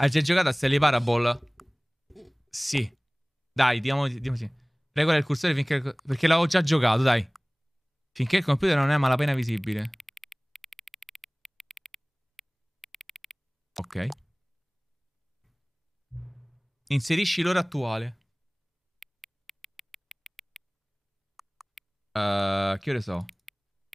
Hai già giocato a Stanley Parable? Sì. Dai, diamo, diamo sì. Regola il cursore finché... Perché l'avevo già giocato, dai. Finché il computer non è malapena visibile. Ok. Inserisci l'ora attuale. Uh, che ore so?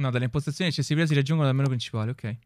No, dalle impostazioni accessibili si raggiungono dal menu principale, ok.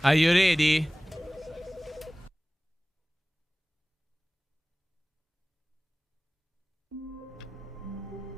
Are you ready?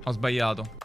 Ho sbagliato.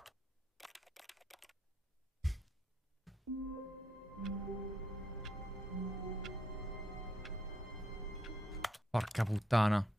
Porca puttana.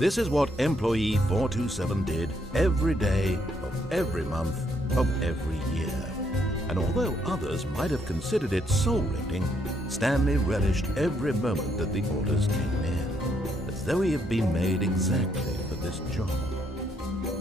This is what employee 427 did every day of every month of every year. And although others might have considered it soul-rending, Stanley relished every moment that the orders came in, as though he had been made exactly for this job.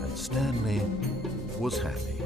And Stanley was happy.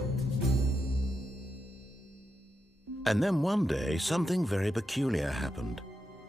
And then one day, something very peculiar happened.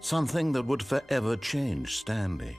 Something that would forever change Stanley.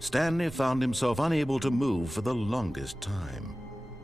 Stanley found himself unable to move for the longest time.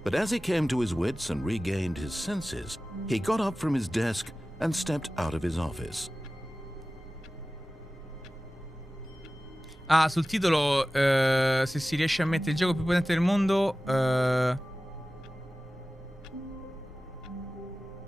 But as he came to his wits and regained his senses, he got up from his desk and stepped out of his office. Ah, sul titolo, eh, se si riesce a mettere il gioco più potente del mondo, eh,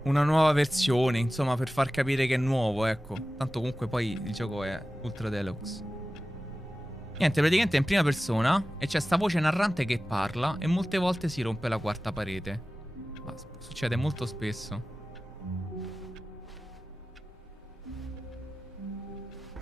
una nuova versione, insomma, per far capire che è nuovo, ecco. Tanto comunque poi il gioco è Ultra Deluxe. Niente, praticamente è in prima persona e c'è sta voce narrante che parla e molte volte si rompe la quarta parete. Ma succede molto spesso.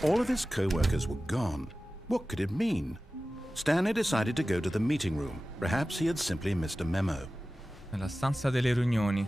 All of his co-workers were gone. What could it mean? Stanley decided to go to the meeting room. Perhaps he had simply missed a memo. Nella stanza delle riunioni.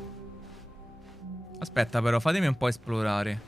Aspetta però, fatemi un po' esplorare.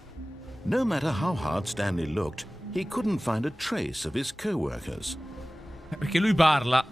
No matter how hard Stanley looked, he couldn't find a trace of his co-workers. Perché lui parla.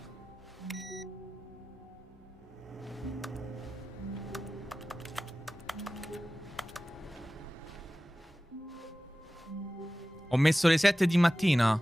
Ho messo le 7 di mattina.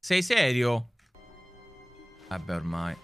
Sei serio? Vabbè ormai.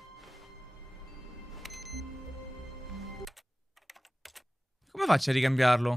Come faccio a ricambiarlo?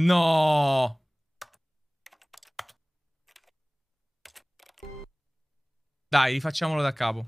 No! Dai, rifacciamolo da capo.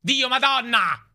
Dio madonna!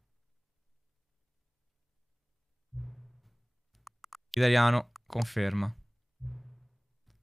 Italiano, conferma.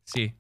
Sì.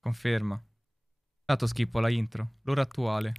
Conferma. Tanto schippo la intro. L'ora attuale.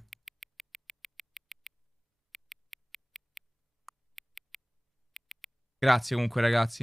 Grazie comunque ragazzi.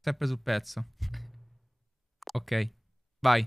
Sempre sul pezzo. ok. Vai.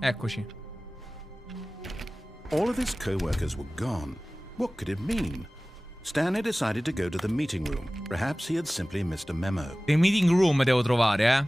Eccoci. All of his co-workers were gone. What could it mean? Stanley decided to go to the meeting room. Perhaps he had simply missed a memo. Il meeting room devo trovare, eh.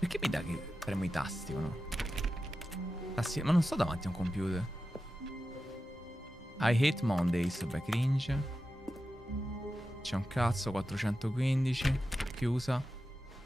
Perché mi dà che premo i tasti o no? Ah, Tasti... Ma non sto davanti a un computer. I hate Mondays, vabbè, cringe. C'è un cazzo, 415. Chiusa.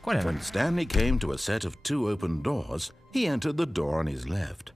Qual è? When Stanley came to a set of two open doors, he entered the door on his left.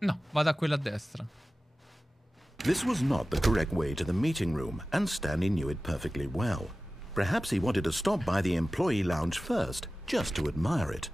No, vado a quella a destra. This was not the correct way to the meeting room, and Stanley knew it perfectly well. Perhaps he wanted to stop by the employee lounge first, just to admire it.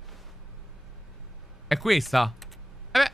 È questa? Eh beh.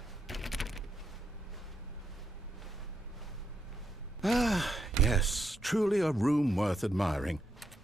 Ah, yes, truly a room worth admiring.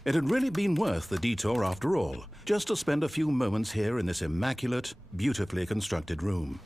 It had really been worth the detour after all, just to spend a few moments here in this immaculate, beautifully constructed room.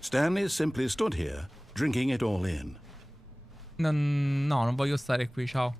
Stanley simply stood here, drinking it all in. Non- no, non voglio stare qui, ciao.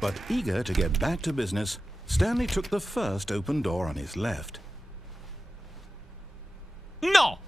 But eager to get back to business, Stanley took the first open door on his left. No!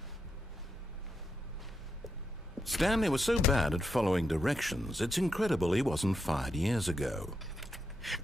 Stanley was so bad at following directions, it's incredible he wasn't fired years ago.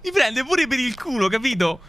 Mi prende pure per il culo, capito?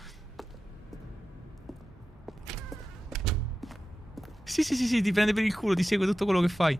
Sì, sì, sì, sì, ti prende per il culo, ti segue tutto quello che fai.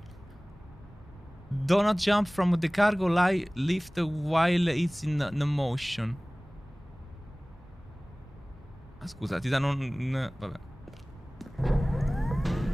Do not jump from the cargo li lift while it's in, in motion. Ah, scusa, ti danno un... Vabbè.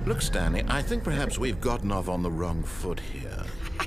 Look, Stanley, I think perhaps we've gotten off on the wrong foot here.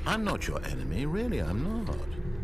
I'm not your enemy, really, I'm not.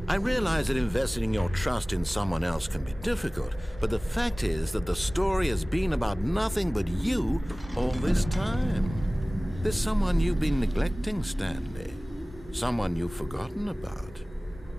I realize that investing your trust in someone else can be difficult, but the fact is that the story has been about nothing but you all this time. There's someone you've been neglecting, Stanley. Someone you've forgotten about.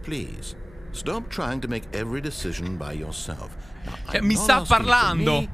Please, stop trying to make every decision by yourself. Now, Eh, I'm mi sta asking for parlando. me,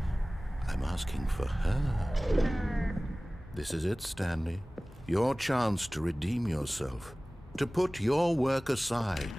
I'm asking for her. This is it, Stanley. Your chance to redeem yourself, to put your work aside,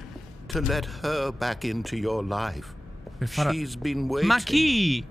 to let her back into your life. Per She's been waiting. Ma chi?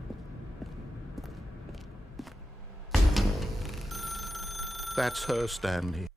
That's her, Stanley.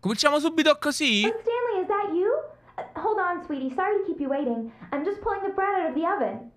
Cominciamo subito così? Oh, Stanley, is that you? Uh, hold on, sweetie. Sorry to keep you waiting. I'm just pulling the bread out of the oven.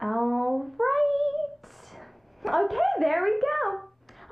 All right. Okay, there we go.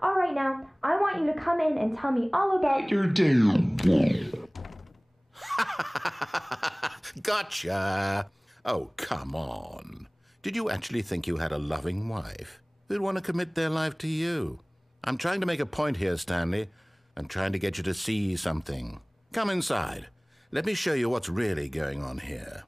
All right, now, I want you to come in and tell me all about your gotcha. Oh, come on. Did you actually think you had a loving wife who'd want to commit their life to you? I'm trying to make a point here, Stanley. I'm trying to get you to see something. Come inside. Let me show you what's really going on here.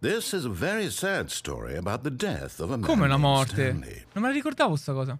This is a very sad story about the death of a man Come una named morte? Stanley. Non me la ricordavo sta cosa.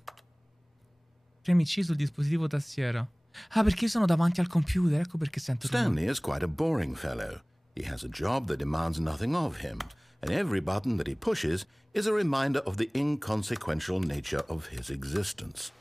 Premi C sul dispositivo tastiera. Ah, perché io sono davanti al computer, ecco perché sento. Stanley is quite a boring fellow. He has a job that demands nothing of him, and every button that he pushes is a reminder of the inconsequential nature of his existence.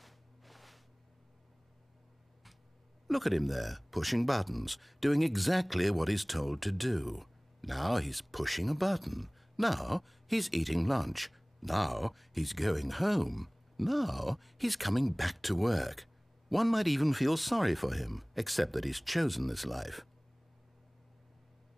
Look at him there, pushing buttons, doing exactly what he's told to do. Now he's pushing a button. Now he's eating lunch. Now he's going home. Now he's coming back to work. One might even feel sorry for him, except that he's chosen this life.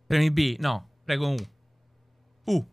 Premi B, no, prego U. U.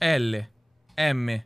L. M.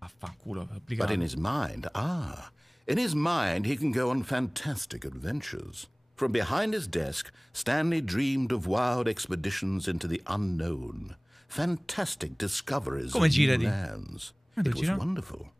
Affanculo, But in his mind, ah, in his mind, he can go on fantastic adventures. From behind his desk, Stanley dreamed of wild expeditions into the unknown, fantastic discoveries Come of new lands. It was wonderful.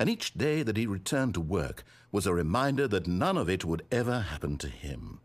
And each day that he returned to work was a reminder that none of it would ever happen to him.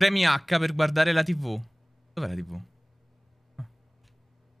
Premi H per guardare la TV. Dov'è la TV?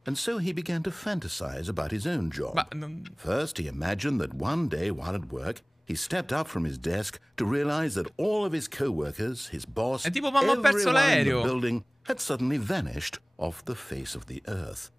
And so he began to fantasize about his own job. Ma um, non... First, he imagined that one day while at work, he stepped up from his desk to realize that all of his co-workers, his boss, È tipo everyone in the building had suddenly vanished off the face of the earth.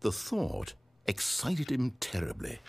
The thought excited him terribly.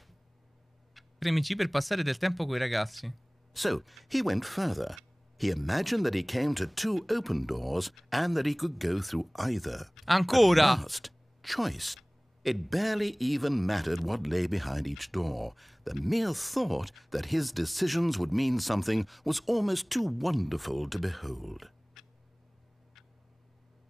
Premi per passare del tempo coi ragazzi. So he went further. He imagined that he came to two open doors and that he could go through either. Ancora? At last, choice. It barely even mattered what lay behind each door. The mere thought that his decisions would mean something was almost too wonderful to behold.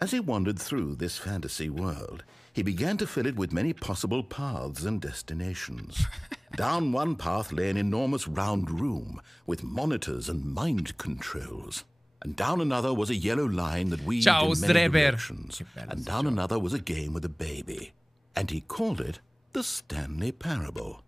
As he wandered through this fantasy world, he began to fill it with many possible paths and destinations. Down one path lay an enormous round room with monitors and mind controls. And down another was a yellow line that weaved Ciao, in many Streber. directions. And down gioco. another was a game with a baby. And he called it the Stanley Parable.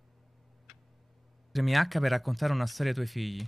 Premi H per raccontare una storia ai tuoi figli.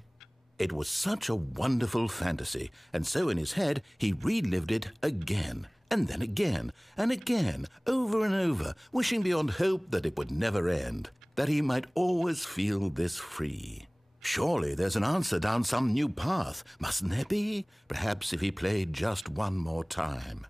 It was such a wonderful fantasy, and so in his head he relived it again, and then again, and again, over and over, wishing beyond hope that it would never end, that he might always feel this free. Surely there's an answer down some new path, mustn't there be? Perhaps if he played just one more time.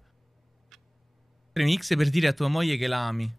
Premi X per dire a tua moglie che la ami.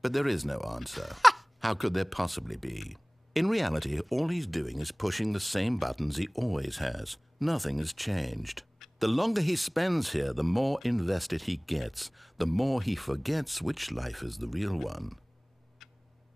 But there is no answer. How could there possibly be? In reality, all he's doing is pushing the same buttons he always has. Nothing has changed. The longer he spends here, the more invested he gets, the more he forgets which life is the real one.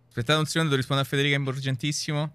Aspettate un secondo, rispondo a Federica in urgentissimo.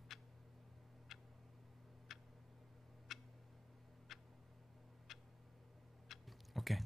Ok.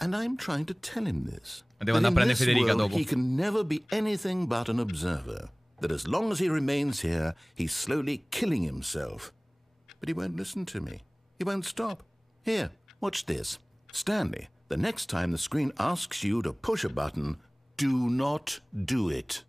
And I'm trying to tell him this. Devo andare a prendere Federica world, dopo. he can never be anything but an observer. That as long as he remains here, he's slowly killing himself. But he won't listen to me. He won't stop. Here, watch this. Stanley, the next time the screen asks you to push a button, do not do it.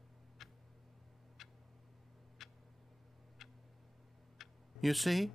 You see?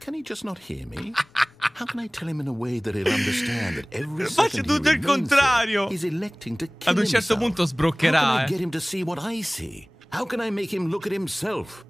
Can he just not hear me? Faccio tutto il contrario. Ad un certo punto sbroccherà. Eh. How can I make him look at himself?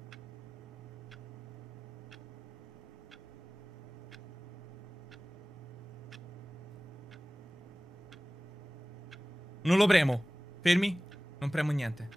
Non lo premo. Fermi. Non premo niente.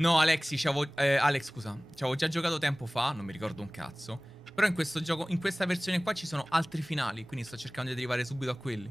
No, Alexi, eh, Alex, scusa. Ci avevo già giocato tempo fa, non mi ricordo un cazzo. Però in questo gioco, in questa versione qua ci sono altri finali, quindi sto cercando di arrivare subito a quelli.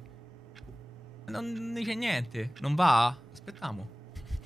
Non dice niente, non va? Aspettiamo.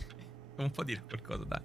Un po' dire qualcosa, dai.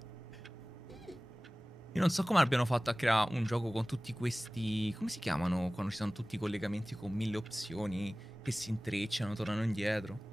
Io non so come abbiano fatto a creare un gioco con tutti questi. Come si chiamano quando ci sono tutti i collegamenti con mille opzioni che si intrecciano, tornano indietro.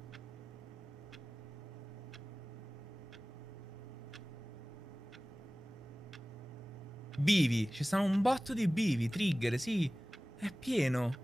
Bivi, ci stanno un botto di bivi, trigger, sì, è pieno.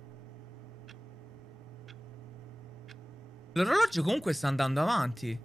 L'orologio comunque sta andando avanti.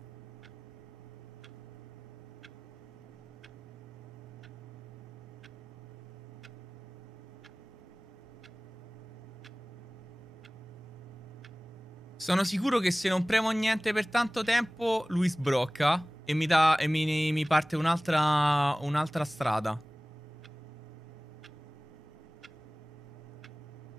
Sono sicuro che se non premo niente per tanto tempo, lui sbrocca e mi dà e mi, mi parte un'altra un'altra strada.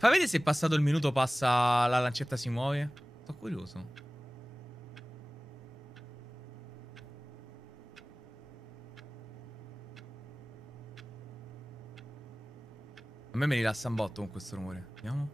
Fa vedere se passato il minuto passa la lancetta si muove. Sto curioso. A me mi rilassa un botto con questo rumore. Vediamo.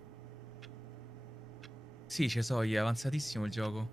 Sì, è avanzatissimo il gioco.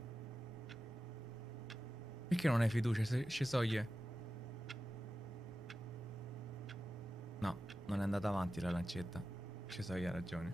Perché non hai fiducia? È. No, non è andata avanti la lancetta. Ci so, ha ragione.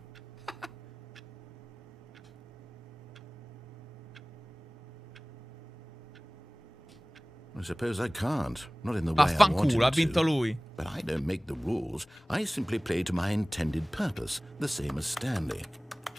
I suppose I can't. Not in the ah, way I want Vaffanculo, ha vinto to. lui. But I don't make the rules. I simply play to my intended purpose, the same as Stanley.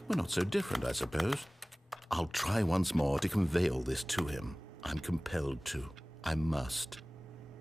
We're not so different, I suppose. I'll try once more to convey all this to him. I'm compelled to. I must.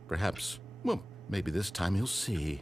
Perhaps, well, maybe this time he'll see.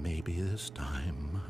Maybe this time.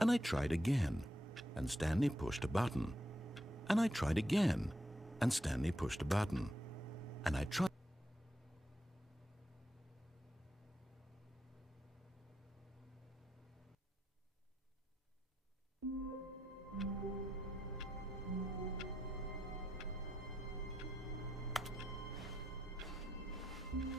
And I tried again, and Stanley pushed a button. And I tried again, and Stanley pushed a button. And I tried.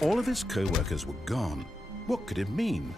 All of his co-workers were gone. What could it mean?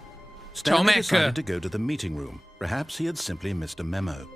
Stanley Mac. decided to go to the meeting room. Perhaps he had simply missed a memo.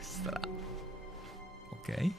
Strano. Ok.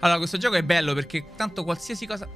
Allora, questo gioco è bello perché tanto qualsiasi cosa...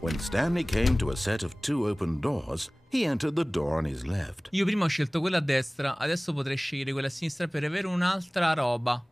When Stanley came to a set of two open doors, he entered the door on his left. Io prima ho scelto quella a destra, adesso potrei scegliere quella a sinistra per avere un'altra roba.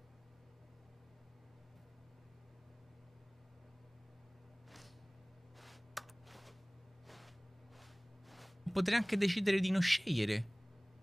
Potrei anche decidere di non scegliere.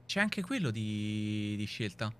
C'è anche quello di, di scelta.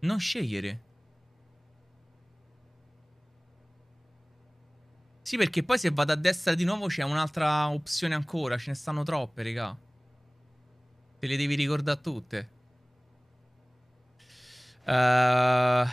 Non scegliere. Sì, perché poi se vado a destra di nuovo c'è un'altra opzione ancora. Ce ne stanno troppe, raga. Te le devi ricordare tutte. Uh...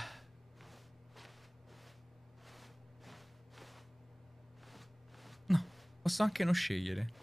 No, posso anche non scegliere.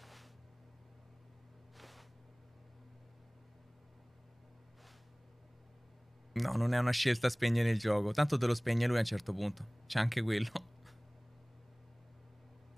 No, non è una scelta spegnere il gioco. Tanto te lo spegne lui a un certo punto. C'è anche quello.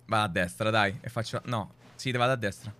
Va a destra, dai. E faccio... No, sì, vado a destra.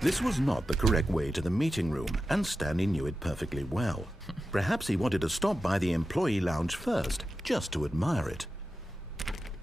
This was not the correct way to the meeting room, and Stanley knew it perfectly well. Perhaps he wanted to stop by the employee lounge first, just to admire it.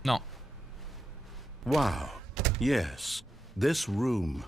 No. Wow. Yes, this room.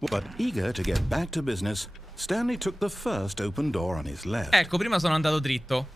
But eager to get back to business, Stanley took the first open door on his left. Ecco, prima sono andato dritto.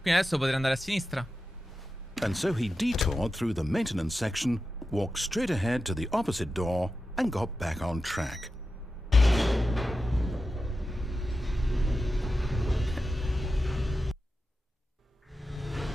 Quindi adesso potrei andare a sinistra. And so he detoured through the maintenance section, walked straight ahead to the opposite door, and got back on track.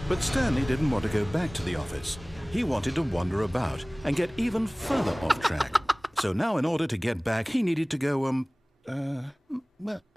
But Stanley didn't want to go back to the office. He wanted to wander about and get even further off track. So now, in order to get back, he needed to go, um, uh,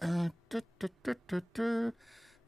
uh,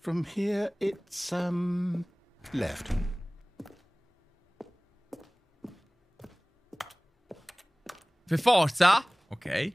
from here it's, um, left. Per forza? Ok.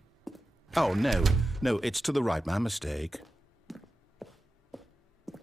Oh, no. No, it's to the right. My mistake.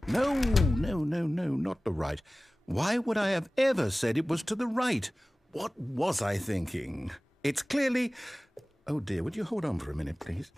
No, no, no, no, not the right. Why would I have ever said it was to the right? What was I thinking? It's clearly. Oh dear, would you hold on for a minute, please?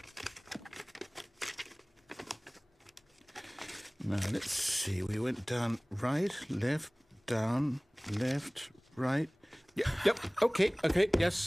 Now, let's see. We went down right, left, down, left, right. Yep, yep. Okay, okay, yes.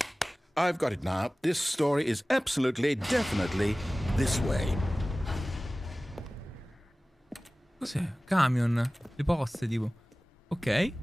I've got it now. This story is absolutely, definitely this way. Cos'è? Camion. Le poste, tipo. Ok.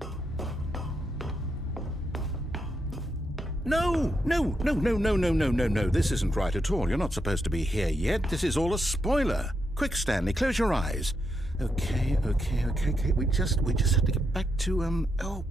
No, no, no, no, no, no, no, no, no. This isn't right at all. You're not supposed to be here yet. This is all a spoiler. Quick, Stanley, close your eyes. Okay, okay, okay, okay. We just, we just have to get back to um. Oh,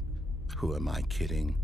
who am I kidding?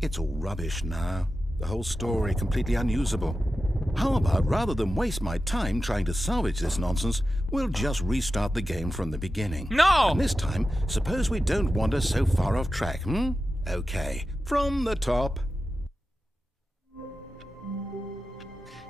It's all rubbish now. The whole story completely unusable. How about rather than waste my time trying to salvage this nonsense, we'll just restart the game from the beginning. No! And this time, suppose we don't wander so far off track, hmm? Okay, from the top.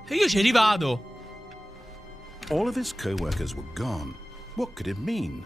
E io ci rivado. All of his co-workers were gone. What could it mean?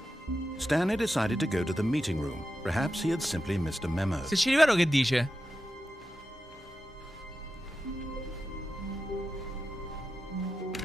Stanley decided to go to the meeting room. Perhaps he had simply missed a memo. Se ci rivado che dice?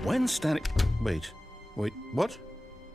When Stanley... Wait. Wait, what?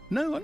No, I...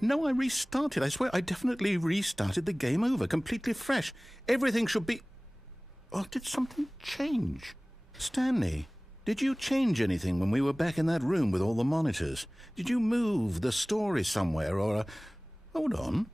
No, I restarted. I swear I definitely restarted the game over, completely fresh. Everything should be... Oh, did something change? Stanley, did you change anything when we were back in that room with all the monitors? Did you move the story somewhere or... Uh... Hold on.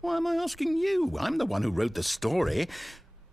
Why am I asking you? I'm the one who wrote the story. It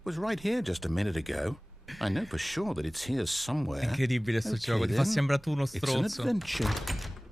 was right here just a minute ago. I know for sure that it's here somewhere. Incredibile sto Okay, gioco, ti fa sembrare tu uno It's an adventure.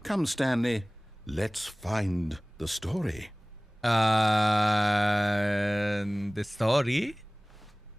Come, Stanley. Let's find the story. Uh, the story?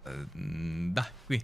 Uh, dai, qui.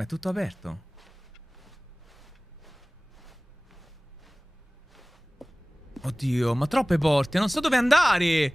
Ma è tutto aperto. Oddio, ma troppe porte, non so dove andare.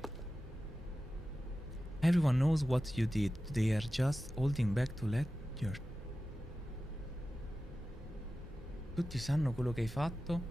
Everyone knows what you did. They are just holding back to let your... Tutti sanno quello che hai fatto.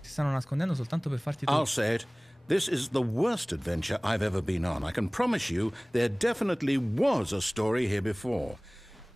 Si stanno nascondendo soltanto per farti I'll say it. This is the worst adventure I've ever been on. I can promise you there definitely was a story here before.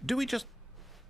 Do we just.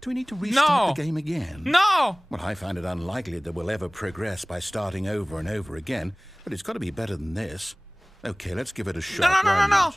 Do we need to restart No. the game again? No! Well, I find it unlikely that we'll ever progress by starting over and over again, but it's got to be better than this. Okay, let's give it a shot. No, no, no, no, no!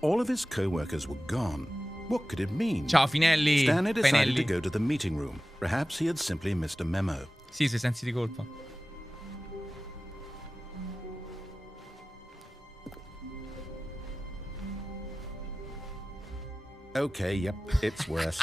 All of his co-workers were gone. What could it mean? Ciao, Finelli. Stanley decided to Finelli. go to the meeting room. Perhaps he had simply missed a memo. Sì, se sensi di colpa. Okay, yep, it's worse.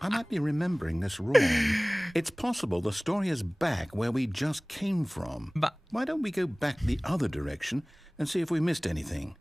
I might be remembering this wrong. It's possible the story is back where we just came from. Ma Why don't we go back the other direction and see if we missed anything?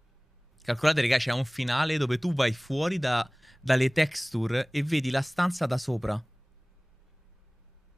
calcolate, raga, c'è un finale dove tu vai fuori da- dalle texture e vedi la stanza da sopra.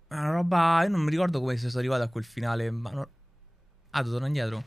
È Una roba... Io non mi ricordo come se sono arrivato a quel finale, ma... non- Ah, devo tornare indietro?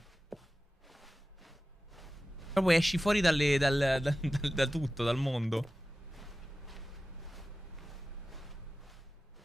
Proprio esci fuori dalle, dal, da, da- da tutto, dal mondo.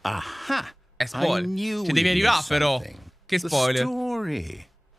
Aha! È spoiler. I knew Ci devi arrivare però. Che spoiler.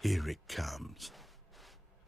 Here it comes.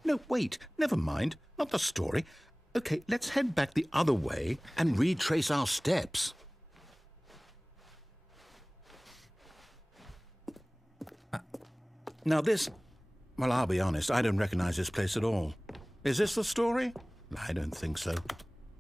No, wait. Never mind. Not the story. Okay, let's head back the other way and retrace our steps. Now this... Well, I'll be honest. I don't recognize this place at all. Is this the story? I don't think so.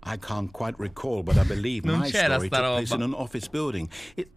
I can't quite recall, but I believe my story took place in an office building. It,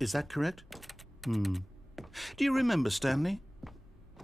is that correct? Hmm. Do you remember, Stanley?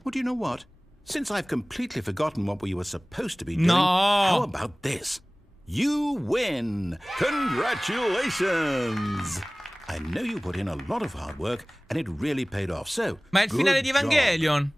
Well, do you know what? Since I've completely forgotten what we were supposed to be doing, No. how about this? You win! Congratulations! I know you put in a lot of hard work, and it really paid off. So, Ma è il finale di job. Evangelion.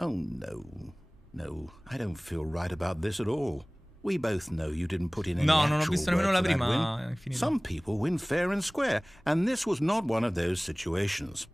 Oh, no. No, I don't feel right about this at all. We both know you didn't put in any No, non ho visto nemmeno la prima. Some people win fair and square, and this was not one of those situations.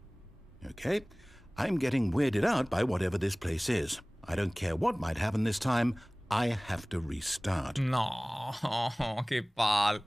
Okay? I'm getting weirded out by whatever this place is. I don't care what might happen this time. I have to restart. No, che palle.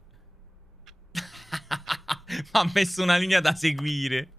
ha messo una linea da seguire.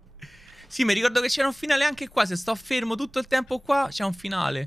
Sì, mi ricordo che c'era un finale anche qua. Se sto fermo tutto il tempo qua, c'è un finale.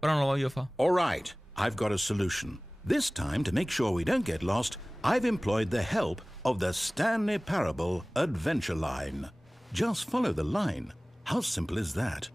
Però non lo voglio fare. All right, I've got a solution. This time, to make sure we don't get lost, I've employed the help of the Stanley Parable Adventure Line. Just follow the line. How simple is that?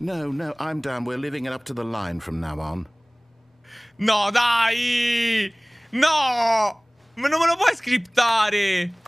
No, no, I'm down. We're living it up to the line from now on. No, dai! No! Ma non me lo puoi scriptare!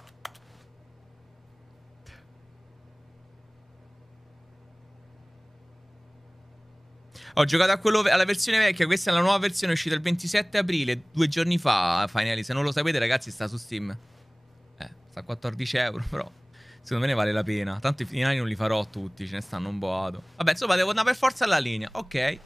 Ho giocato a quello, alla versione vecchia, questa è la nuova versione uscita il 27 aprile, due giorni fa, Finally. Se non lo sapete ragazzi sta su Steam. Eh, sta a 14 euro, però secondo me ne vale la pena. Tanto i finali non li farò tutti, ce ne stanno un boato. Vabbè, insomma, devo andare per forza alla linea, ok. Eh,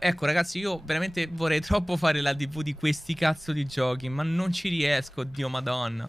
ecco ragazzi io veramente vorrei troppo fare la tv di questi cazzo di giochi Ma non ci riesco, Dio madonna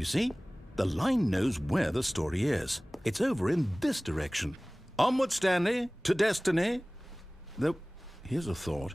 You see? The line knows where the story is. It's over in this direction. Onward, Stanley, to destiny. Though, here's a thought.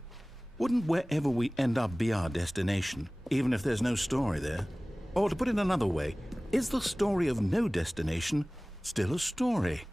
Wouldn't wherever we end up be our destination, even if there's no story there? Or to put it another way, is the story of no destination still a story?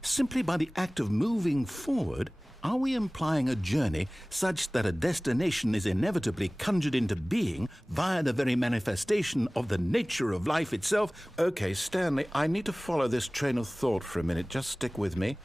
Simply by the act of moving forward, are we implying a journey such that a destination is inevitably conjured into being via the very manifestation of the nature of life itself? Okay, Stanley, I need to follow this train of thought for a minute. Just stick with me.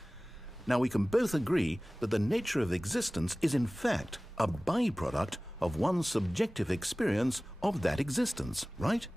Now, we can both agree that the nature of existence is, in fact, a byproduct of one's subjective experience of that existence, right?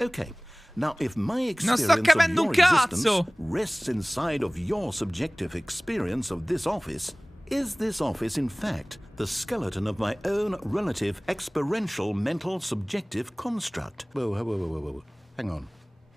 Okay. Now, if my experience of your existence rests inside of your subjective experience of this office, is this office, in fact, the skeleton of my own relative experiential mental subjective construct? Whoa, whoa, whoa, whoa, whoa. Hang on.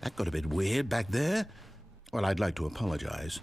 That got a bit weird back there. Well, I'd like to apologize.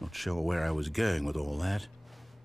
Not sure where I was going with all that.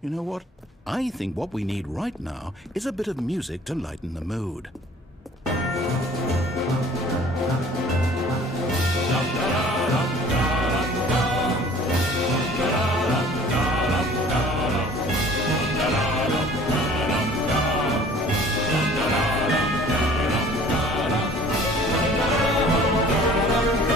You know what? I think what we need right now is a bit of music to lighten the mood.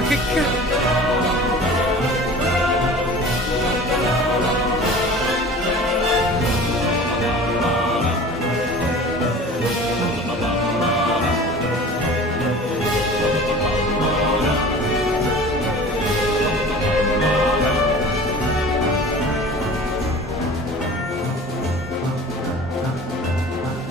Ma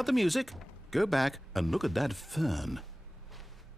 cut the music, go back and look at that fern.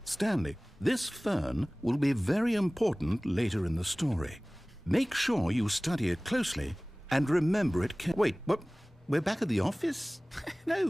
Stanley, this fern will be very important later in the story. Make sure you study it closely and remember it. Ca- Wait, what? We're back at the office? no,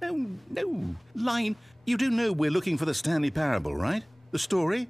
no, no. Line, you do know we're looking for the Stanley Parable, right? The story?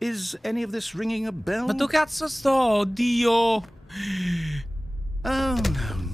Is any of this ringing a bell? Ma dove cazzo sto? Oddio! Oh,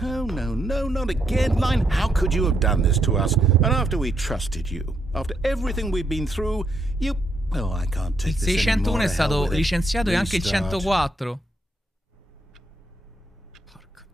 no, no, no, no, not again. Line, how could you have done this to us? And after we trusted you, after everything we've been through, you. Oh, I can't take Il this 601 anymore. è To stato hell with it. licenziato e anche il 104. Porca.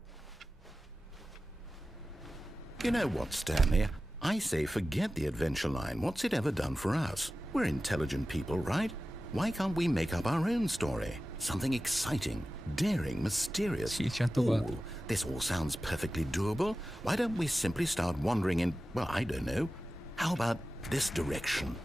You know what, Stanley? I say forget the adventure line. What's it ever done for us? We're intelligent people, right? Why can't we make up our own story? Something exciting, daring, mysterious. Sì, 104. Ooh, this all sounds perfectly doable. Why don't we simply start wandering in, well, I don't know. How about this direction?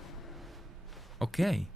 Ok.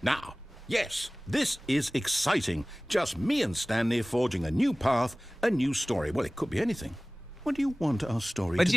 Now, yes, this is exciting. Just me and Stanley forging a new path, a new story. Well, it could be anything. What do you want our story Ma to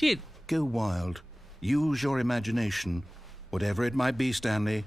be? Go wild. Use your imagination. Whatever it might be, Stanley,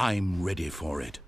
I'm ready for it.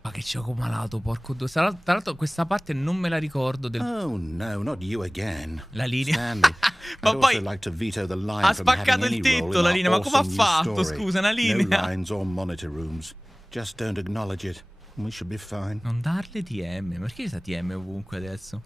Ma che gioco malato, porco due. Tra l'altro questa parte non me la ricordo del... Oh no, not you again. La linea. Ma poi like ha spaccato il tetto la linea, ma come ha awesome fatto, scusa, una No linea? lines or monitor rooms. Just don't acknowledge it. We should be fine. Non darle TM. Ma perché sta TM ovunque adesso?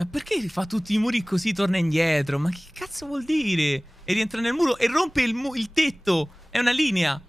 Ma perché fa tutti i muri così torna indietro? Ma che cazzo vuol dire? E rientra nel muro e rompe il, mu- il tetto. È una linea.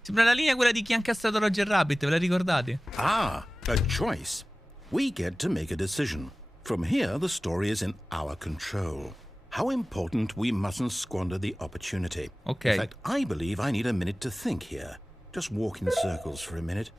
Sembra la linea quella di chi ha incastrato Roger Rabbit, ve la ricordate? Ah, a choice. We get to make a decision. From here, the story is in our control. How important we mustn't squander the opportunity. Okay. In fact, I believe I need a minute to think here. Just walk in circles for a minute.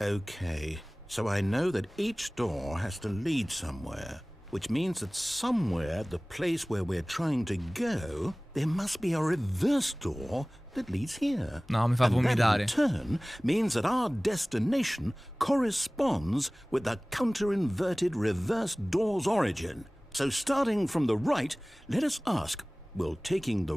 Okay, so I know that each door has to lead somewhere, which means that somewhere, the place where we're trying to go, there must be a reverse door that leads here. No, mi fa And that vomitare. in turn means that our destination corresponds with the counter-inverted reverse door's origin. So starting from the right, let us ask, will taking the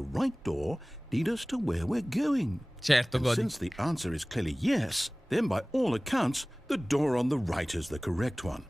right door lead us to where we're going? Certo, And since the answer is clearly yes, then by all accounts, the door on the right is the correct one.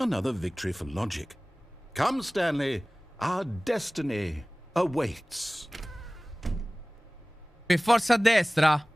Another victory for logic. Come, Stanley, our destiny awaits. Per forza a destra.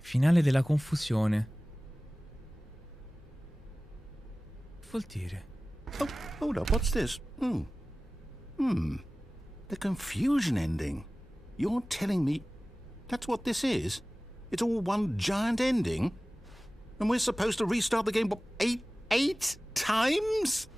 Finale della confusione. Vuol dire? Oh, hold up, what's this? Hmm. Hmm. The confusion ending. You're telling me that's what this is? It's all one giant ending? And we're supposed to restart the game eight eight times?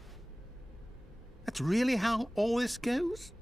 That's really how all this goes?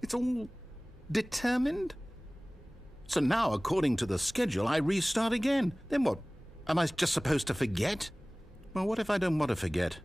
It's all determined? So now, according to the schedule, I restart again. Then what? Am I just supposed to forget? Well, what if I don't want to forget?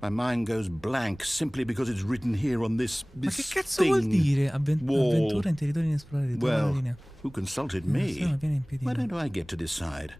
My mind goes blank simply because it's written here on this, Ma this che cazzo vuol thing. dire? Avven- wall. avventura in territori inesplorati. Well, who consulted me? sono piena in piedi. Why don't I get to decide?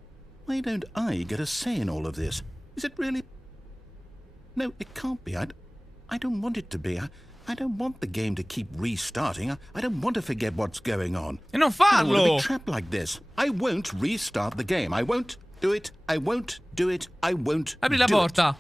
Why don't I get a say in all of this? Is it really... No, it can't be. I, I don't want it to be. I, I don't want the game to keep restarting. I, I don't want to forget what's going on. E non I don't want to be trapped like this. I won't restart the game. I won't do it. I won't do it. I won't Apri la it. porta.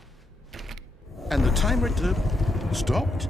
And the timer uh, stopped?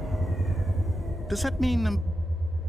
Does that mean, um,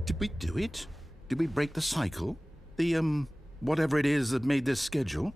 did we do it? Did we break the cycle? The, um, whatever it is that made this schedule?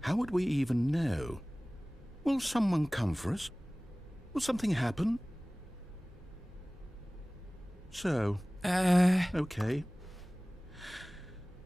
How would we even know? Will someone come for us? Will something happen? So, Eh, okay.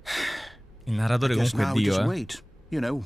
il narratore Guess comunque now we Dio, just eh. wait. You know,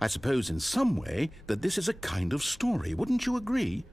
I suppose in some way that this is a kind of story. Wouldn't you agree?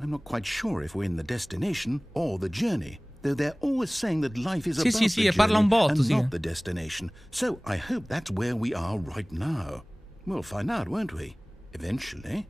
I'm not quite sure if we're in the destination or the journey. Though they're always saying that life is Sì, about sì, sì, the parla un journey botto, and sì. not the destination. So I hope that's where we are right now. We'll find out, won't we? Eventually.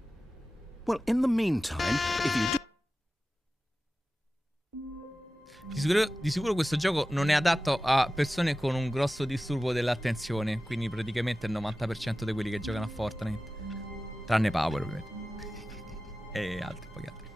Well, in the meantime, if you do Di sicuro, di sicuro questo gioco non è adatto a persone con un grosso disturbo dell'attenzione. Quindi praticamente il 90% di quelli che giocano a Fortnite. Tranne Power, ovviamente. E altri, pochi altri.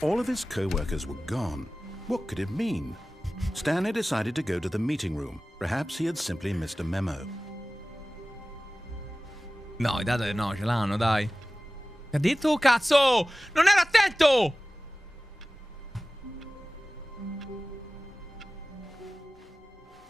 All of his co-workers were gone. What could it mean? Stanley decided to go to the meeting room. Perhaps he had simply missed a memo. No, i dati no, ce l'hanno, dai. Che ha detto, cazzo? Non ero attento!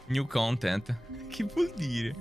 New content. Che vuol dire?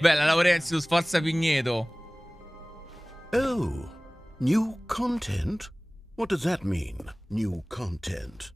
Bella, Laurenzio, sforza Pigneto. Oh, new content? What does that mean, new content?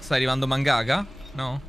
Sta arrivando mangaka? No?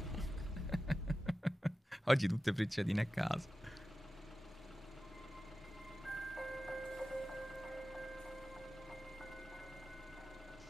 Oggi tutte a caso.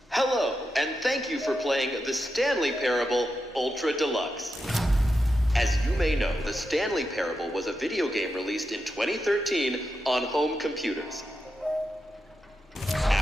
Hello, and thank you for playing the Stanley Parable Ultra Deluxe. As you may know, the Stanley Parable was a video game released in 2013 on home computers.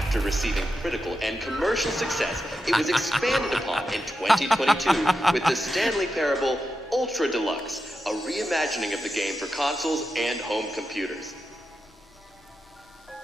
After receiving critical and commercial success, it was expanded upon in 2022 with the Stanley Parable Ultra Deluxe, a reimagining of the game for consoles and home computers.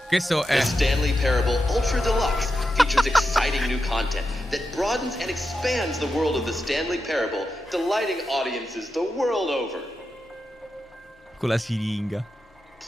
Questo The. Eh. Stanley Parable Ultra Deluxe features exciting new content that broadens and expands the world of the Stanley Parable, delighting audiences the world over. Con la siringa.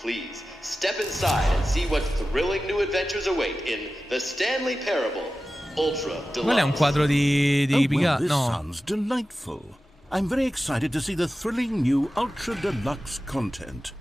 Please step inside and see what thrilling new adventures await in The Stanley Parable Ultra Quello è un Deluxe. quadro di... di oh, well, this No. sounds delightful. I'm very excited to see the thrilling new ultra deluxe content.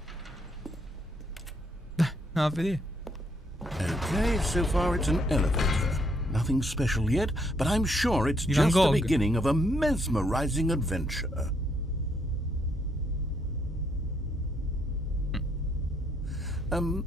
No, a vedere. Okay, so far it's an elevator. Nothing special yet, but I'm sure it's Di Van just the beginning of a mesmerizing adventure. Um,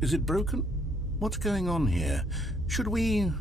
is it broken? What's going on here? Should we.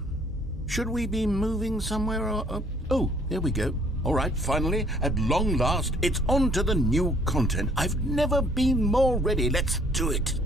Should we be moving somewhere or. Uh, oh, there we go. All right, finally, at long last, it's on to the new content. I've never been more ready. Let's do it.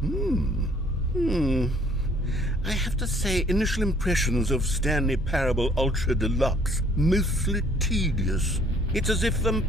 Hmm. I have to say, initial impressions of Stanley Parable Ultra Deluxe mostly tedious. It's as if um.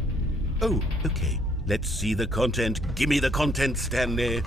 Oh, okay. Let's see the content. Gimme the content, Stanley.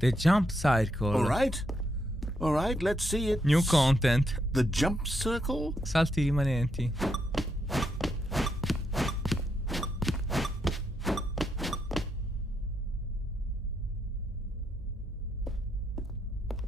The Jump Circle. All right. All right. Let's see it. New content. The jump circle. Salti rimanenti.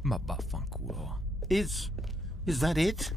Ma vaffanculo. Is is that it?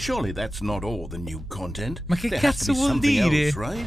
Surely that's not all the new content. Ma che there has to cazzo be vuol something dire? Else, right?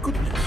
Goodness.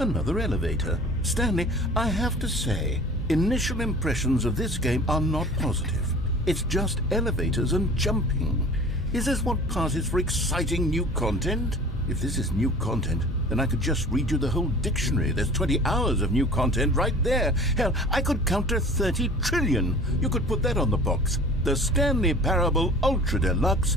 Another elevator. Stanley, I have to say, initial impressions of this game are not positive. It's just elevators and jumping. Is this what passes for exciting new content? If this is new content, then I could just read you the whole dictionary. There's 20 hours of new content right there. Hell, I could count to 30 trillion. You could put that on the box. The Stanley Parable Ultra Deluxe,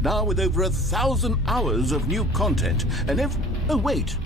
now with over a thousand hours of new content. And if. Oh, wait.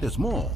There's more.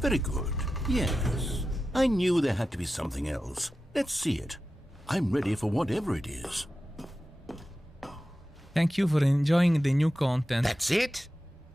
Very good. Yes. I knew there had to be something else. Let's see it. I'm ready for whatever it is. Thank you for enjoying the new content. That's it?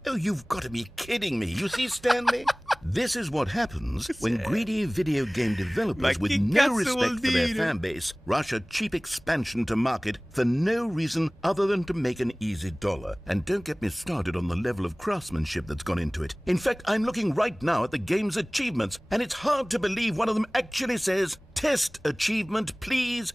Oh, you've got to be kidding me. You see, Stanley? this is what happens when greedy video game developers with no respect for their dire? fan base rush a cheap expansion to market for no reason other than to make an easy dollar. And don't get me started on the level of craftsmanship that's gone into it. In fact, I'm looking right now at the game's achievements, and it's hard to believe one of them actually says, Test achievement, please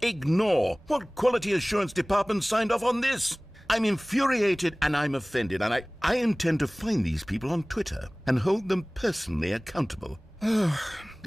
ignore. What quality assurance department signed off on this? I'm infuriated and I'm offended, and I, I intend to find these people on Twitter and hold them personally accountable.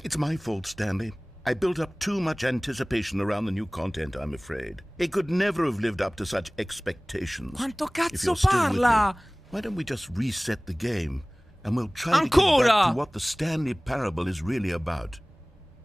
it's my fault, Stanley. I built up too much anticipation around the new content, I'm afraid. It could never have lived up to such expectations. Quanto cazzo you're still with me, parla? why don't we just reset the game and we'll try to get back to what the Stanley Parable is really about?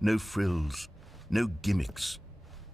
No frills, no gimmicks.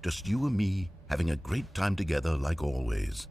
Just you and me having a great time together like always.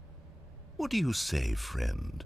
What do you say, friend?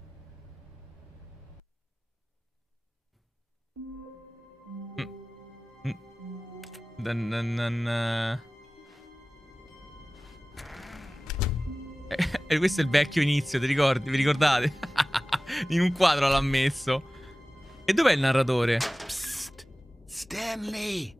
Dun, dun, dun, eh. E questo è il vecchio inizio, ti ricordi? Vi ricordate? In un quadro l'ha messo. E dov'è il narratore? Psst! Stanley!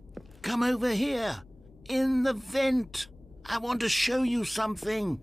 Come over here! In the vent! I want to show you something!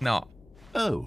No. Oh,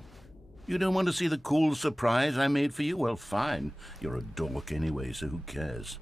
you don't want to see the cool surprise I made for you? Well, fine. You're a dork anyway, so who cares?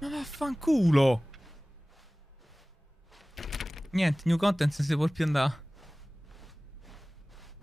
Ma vaffanculo. Niente, new content non si può più andare.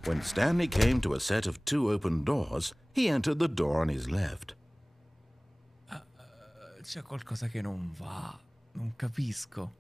When Stanley came to a set of two open doors, he entered the door on his left. C'è qualcosa che non va. Non capisco.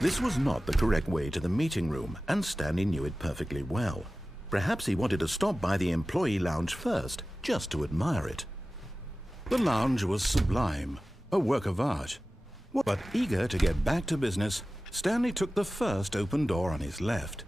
This was not the correct way to the meeting room, and Stanley knew it perfectly well. Perhaps he wanted to stop by the employee lounge first, just to admire it. The lounge was sublime, a work of art. But eager to get back to business, Stanley took the first open door on his left.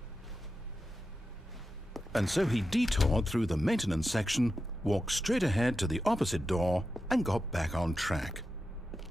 And so he detoured through the maintenance section, walked straight ahead to the opposite door, and got back on track.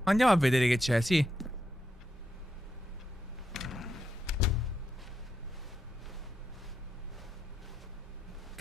Andiamo a vedere che c'è, sì.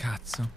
Cazzo.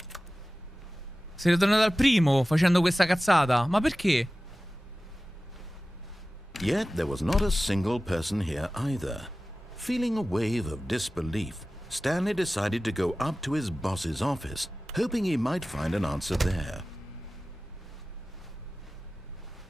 Sei ritornato al primo facendo questa cazzata. Ma perché? Yet there was not a single person here either. Feeling a wave of disbelief, Stanley decided to go up to his boss's office, hoping he might find an answer there.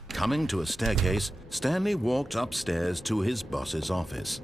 Coming to a staircase, Stanley walked upstairs to his boss's office.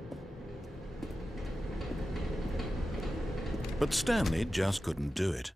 But Stanley just couldn't do it.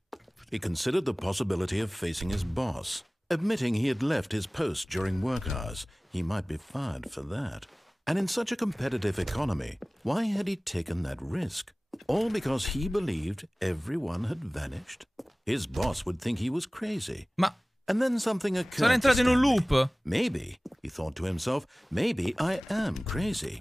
He considered the possibility of facing his boss. Admitting he had left his post during work hours, he might be fired for that. And in such a competitive economy, why had he taken that risk? All because he believed everyone had vanished? His boss would think he was crazy. Ma And then something occurred. sono to entrato in un loop. Maybe, he thought to himself, maybe I am crazy.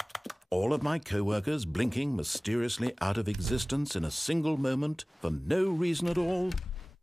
All of my coworkers blinking mysteriously out of existence in a single moment for no reason at all.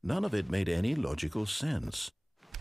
None of it made any logical sense.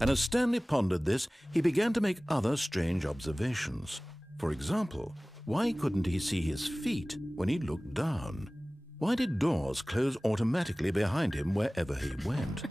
And as Stanley pondered this, he began to make other strange observations. For example, why couldn't he see his feet when he looked down? Why did doors close automatically behind him wherever he went?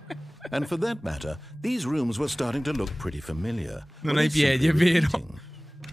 and for that matter, these rooms were starting to look pretty familiar. Non hai piedi, è vero.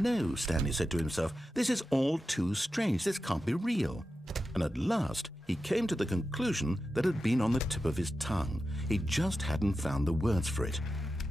No, Stanley said to himself, this is all too strange. This can't be real. And at last, he came to the conclusion that had been on the tip of his tongue. He just hadn't found the words for it.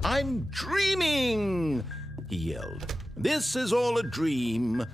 I'm dreaming! He yelled. This is all a dream.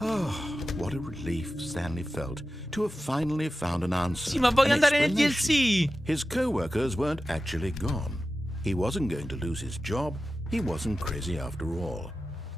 Oh, what a relief Stanley felt to have finally found an answer. Sì, ma voglio an andare nel. DLC. His co-workers weren't actually gone. He wasn't going to lose his job. He wasn't crazy after all.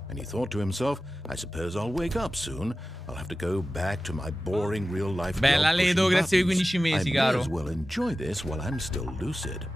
And he thought to himself, I suppose I'll wake up soon. I'll have to go back to my boring real-life Bella, job Ledo, grazie per i buttons. 15 mesi, I may caro. as well enjoy this while I'm still lucid.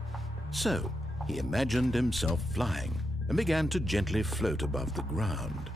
So, he imagined himself flying and began to gently float above the ground.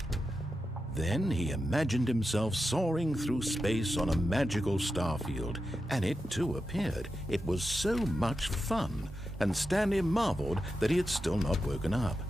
Then he imagined himself soaring through space on a magical starfield, and it too appeared. It was so much fun, and Stanley marveled that he had still not woken up.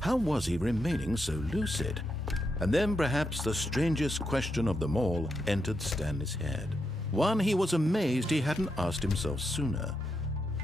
How was he remaining so lucid? And then perhaps the strangest question of them all entered Stanley's head. One he was amazed he hadn't asked himself sooner.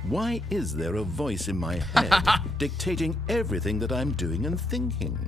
Why is there a voice in my head dictating everything that I'm doing and thinking?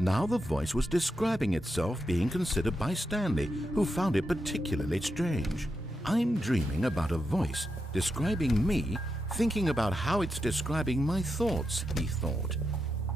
Now the voice was describing itself being considered by Stanley, who found it particularly strange. I'm dreaming about a voice describing me, thinking about how it's describing my thoughts, he thought.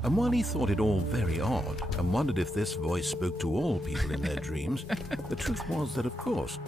And while he thought it all very odd and wondered if this voice spoke to all people in their dreams, the truth was that, of course,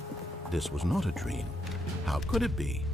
this was not a dream. How could it be?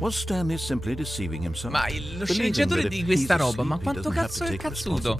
Was Stanley simply deceiving himself? Ma lo sceneggiatore di questa roba, ma quanto cazzo è cazzuto?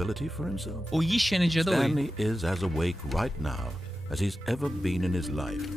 O gli sceneggiatori? Stanley is as awake right now as he's ever been in his life.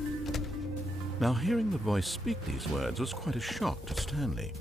Now, hearing the voice speak these words was quite a shock to Stanley.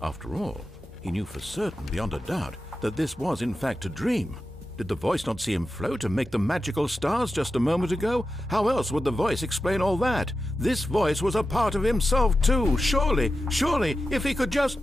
After all, he knew for certain, beyond a doubt, that this was in fact a dream. Did the voice not see him float and make the magical stars just a moment ago? How else would the voice explain all that? This voice was a part of himself too. Surely, surely, if he could just.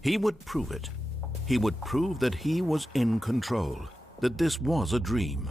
He would prove it. He would prove that he was in control, that this was a dream.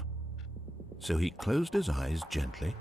So he closed his eyes gently,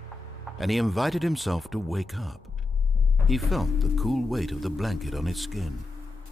and he invited himself to wake up. He felt the cool weight of the blanket on his skin,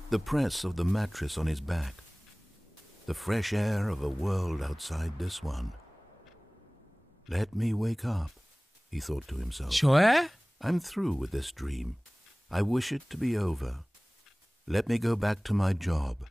the press of the mattress on his back the fresh air of a world outside this one. Let me wake up, he thought to himself. Cioè? I'm through with this dream. I wish it to be over. Let me go back to my job.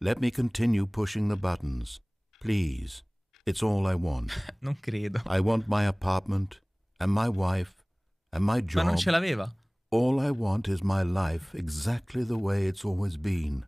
Let me continue pushing the buttons. Please. It's all I want. non credo. I want my apartment and my wife and my job. Ma non ce l'aveva. All I want is my life exactly the way it's always been.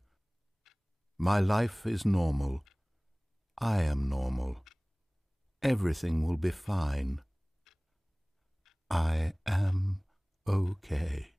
My life is normal. I am normal. Everything will be fine. I am okay.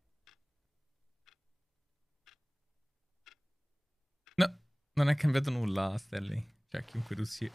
No, non è cambiato nulla, Stanley. Cioè, chiunque tu sia.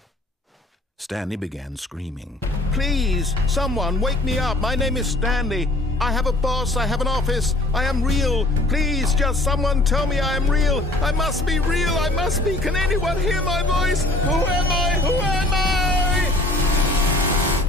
Stanley began screaming. Please, someone, wake me up. My name is Stanley. I have a boss. I have an office. I am real. Please, just someone tell me I am real. I must be real. I must be. Can anyone hear my voice? Who am I? Who am I?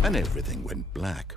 And everything went black.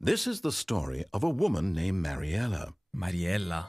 This is the story of a woman named Mariella. Mariella.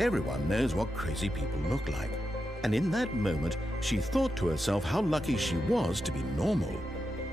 Everyone knows what crazy people look like. And in that moment, she thought to herself how lucky she was to be normal.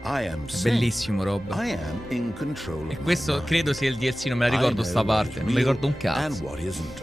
I am. Bellissimo, Rob. I am in control E of questo credo sia il DLC, non me la ricordo sta parte, non mi ricordo un And cazzo. what isn't.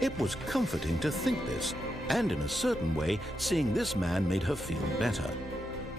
It was comforting to think this, and in a certain way, seeing this man made her feel better.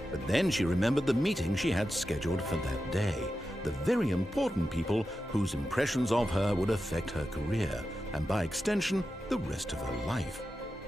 But then she remembered the meeting she had scheduled for that day, the very important people whose impressions of her would affect her career, and by extension, the rest of her life.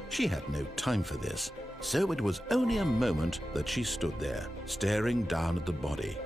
She had no time for this, so it was only a moment that she stood there, staring down at the body.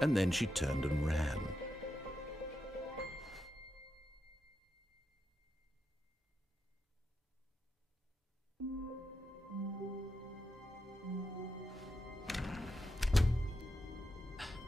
And then she turned and ran.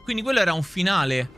Quindi quello era un finale.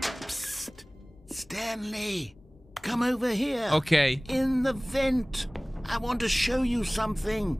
Psst! Stanley! Come over here! Ok. In the vent! I want to show you something!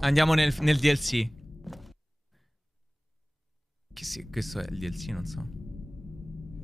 Andiamo nel, nel DLC. Che sì, questo è il DLC, non so.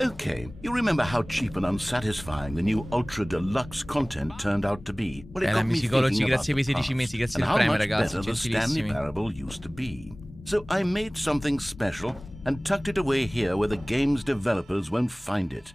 Okay, you remember how cheap and unsatisfying the new Ultra Deluxe content turned out to be? Well, Bella, musicologi, grazie per i 16 mesi, grazie and how Prime, much ragazzi, better the Stanley. Parable used to be. So I made something special and tucked it away here where the game's developers won't find it.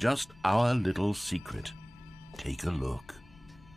Just our little secret. Take a look.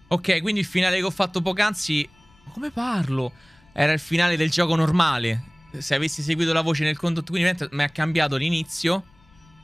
Ok, quindi il finale che ho fatto poc'anzi. Come parlo? Era il finale del gioco normale. Se avessi seguito la voce nel condotto, quindi mi ha cambiato l'inizio.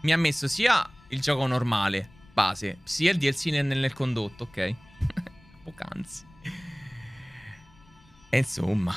Mi ha messo sia il gioco normale, base, sia il DLC nel, nel condotto, ok? poc'anzi. E insomma.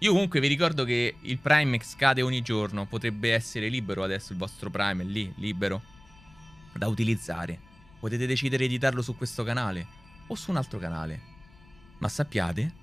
Io comunque vi ricordo che il Prime scade ogni giorno. Potrebbe essere libero adesso il vostro Prime, è lì, libero da utilizzare. Potete decidere di darlo su questo canale o su un altro canale. Ma sappiate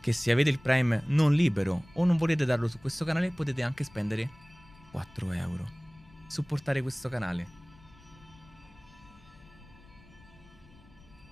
che se avete il Prime non libero o non volete darlo su questo canale, potete anche spendere 4 euro. Supportare questo canale.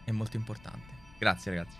È molto importante. Grazie ragazzi.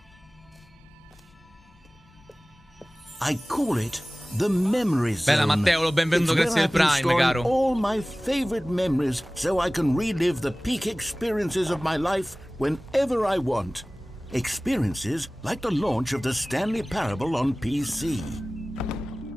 I call it the memory zone. Bella Matteo, lo benvenuto, grazie where del I've Prime, caro. all my favorite memories so I can relive the peak experiences of my life whenever I want. Experiences like the launch of the Stanley Parable on PC.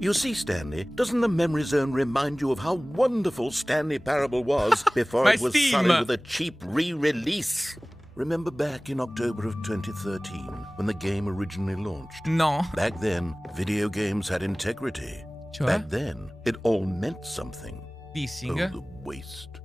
You see, Stanley, doesn't the memory zone remind you of how wonderful Stanley Parable was before it was sullied with a cheap re-release? Remember back in October of 2013 when the game originally launched? No. Back then, video games had integrity. Cioè? Back then, it all meant something. Dissing. Oh, the waste.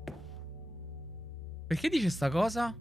Perché dice sta cosa?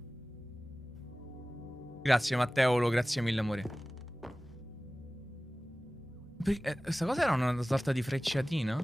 Grazie Matteolo, grazie mille amore. Per- eh, Questa cosa era una sorta di frecciatina?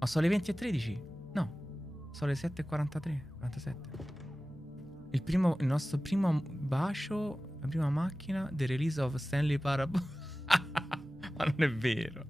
Ma sono le 20 e 13? No, sono le 7 e 43, 47. Il, primo, il nostro primo bacio, la prima macchina, the release of Stanley Parable. Ma non è vero.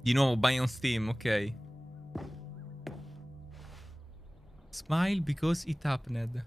Di nuovo buy on Steam, ok. Smile because it happened.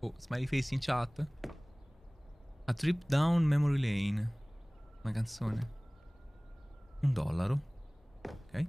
Oh, smiley face in chat. A trip down memory lane. Una canzone. Un dollaro. Ok.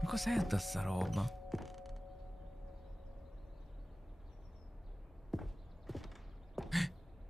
Ma cos'è tutta sta roba?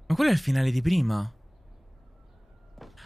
Ma quello è il finale di prima.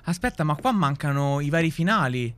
Aspetta, ma qua mancano i vari finali.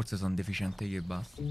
Forse sono deficiente io e basta.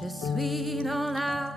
Je suis dans la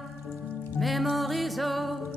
mémorisation,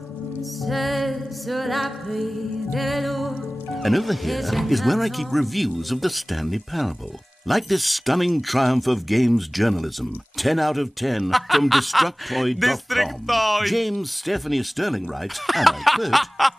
c'est sur la pluie de l'eau. And over here is where I keep reviews of the Stanley Parable. Like this stunning triumph of games journalism, 10 out of 10 from Destructoid.com. Destructoid. James Stephanie Sterling writes, and I quote,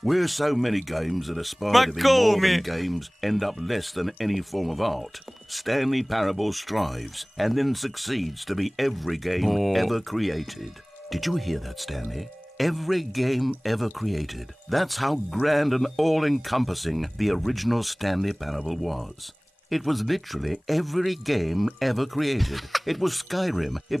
Where so many games that aspire to be more than games end up less than any form of art, Stanley Parable strives and then succeeds to be every game Oh. ever created. Did you hear that, Stanley? Every game ever created. That's how grand and all encompassing the original Stanley Parable was. It was literally every game ever created. It was Skyrim. It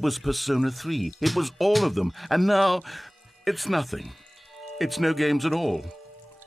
was Persona 3. It was all of them. And now, it's nothing. It's no games at all.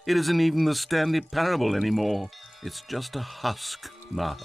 It isn't even the Stanley Parable anymore. It's just a husk now.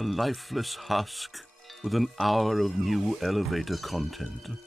A lifeless husk with an hour of new elevator content.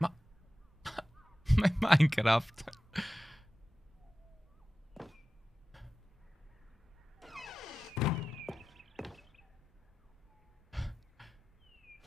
Minecraft?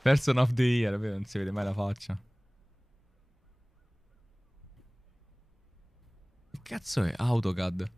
Person of the year? Non si vede mai la faccia. Che cazzo è AutoCAD?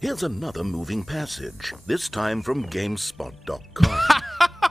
Here's another moving passage, this time from GameSpot.com.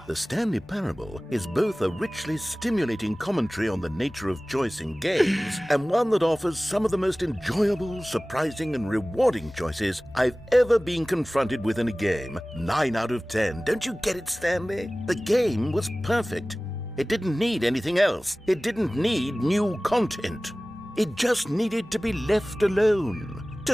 the Stanley Parable is both a richly stimulating commentary on the nature of choice in games and one that offers some of the most enjoyable, surprising, and rewarding choices I've ever been confronted with in a game. 9 out of 10. Don't you get it, Stanley? The game was perfect. It didn't need anything else. It didn't need new content. It just needed to be left alone to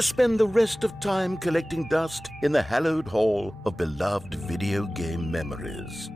spend the rest of time collecting dust in the hallowed hall of beloved video game memories.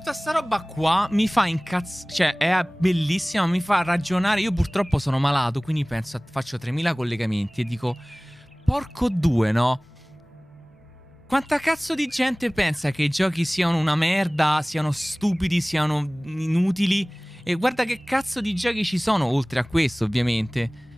Tutta sta roba qua mi fa incazzare. Cioè, è bellissima, mi fa ragionare. Io purtroppo sono malato, quindi penso, faccio 3000 collegamenti e dico, porco due, no? Quanta cazzo di gente pensa che i giochi siano una merda, siano stupidi, siano inutili? E guarda che cazzo di giochi ci sono, oltre a questo, ovviamente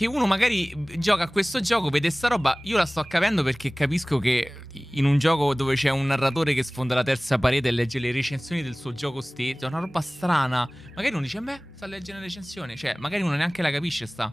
che uno magari gioca a questo gioco, vede sta roba, io la sto capendo perché capisco che in un gioco dove c'è un narratore che sfonda la terza parete e legge le recensioni del suo gioco stesso, è una roba strana. Magari uno dice, beh, sta leggendo le recensioni. Cioè, magari uno neanche la capisce sta,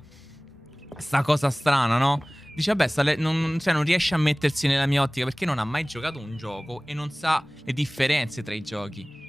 sta cosa strana, no? Dice, vabbè, non, cioè, non riesce a mettersi nella mia ottica perché non ha mai giocato un gioco e non sa le differenze tra i giochi.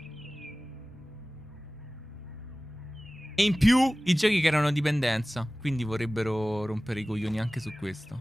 E in più i giochi che erano dipendenza. Quindi vorrebbero rompere i coglioni anche su questo.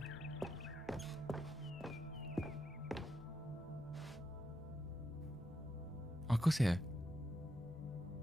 Ma cos'è?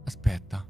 Aspetta.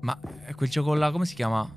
Ma è quel gioco là, come si chiama?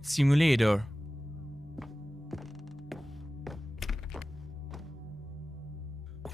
Simulator.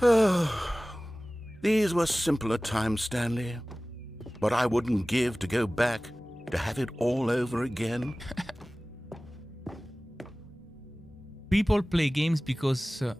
Oh, these were simpler times, Stanley. But I wouldn't give to go back to have it all over again. People play games because uh,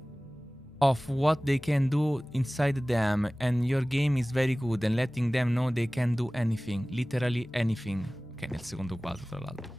of what they can do inside them, and your game is very good and letting them know they can do anything, literally anything. Ok, nel secondo quadro, tra l'altro.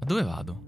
Ma dove vado?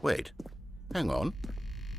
Wait, hang on.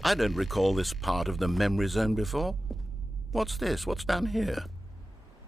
I don't recall this part of the memory zone before. What's this? What's down here?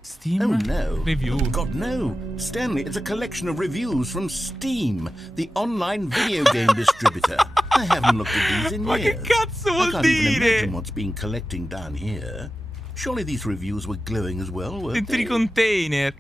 Steam Oh no. review. God, no. Stanley, it's a collection of reviews from Steam, the online video game distributor. I haven't looked at these in Ma che years. cazzo I vuol can't even dire? imagine what's been collecting down here. Surely these reviews were glowing as well, weren't Dentro i they? container.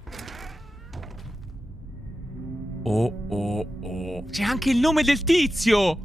Oh oh oh. C'è anche il nome del tizio.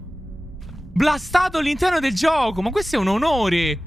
Blastato all'interno del gioco. Ma questo è un onore.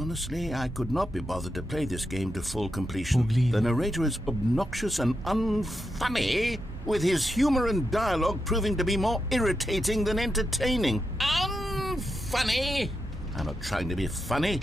Honestly, I could not be bothered to play this game to full completion. The narrator is obnoxious and unfunny, with his humor and dialogue proving to be more irritating than entertaining. Unfunny! I'm not trying to be funny.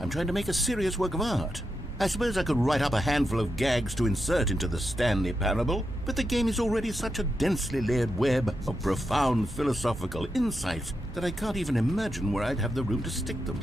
I'm trying to make a serious work of art. I suppose I could write up a handful of gags to insert into the Stanley Parable, but the game is already such a densely layered web of profound philosophical insights that I can't even imagine where I'd have the room to stick them.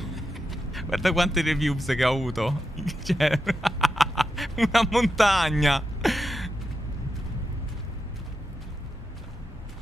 Guarda quante reviews che ha avuto. Cioè, una montagna.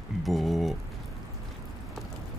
Boh.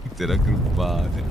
Tutte raggruppate.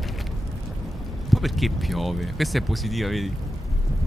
Poi perché piove? Questa è positiva, vedi?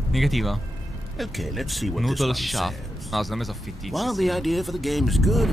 Negativa? Okay, let's see what Noodle says. No, secondo me sono fittizi. While the idea for the game is good,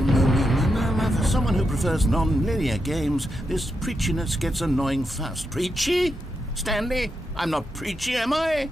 for someone who prefers non-linear games, this preachiness gets annoying fast. Preachy? Stanley? I'm not preachy, am I?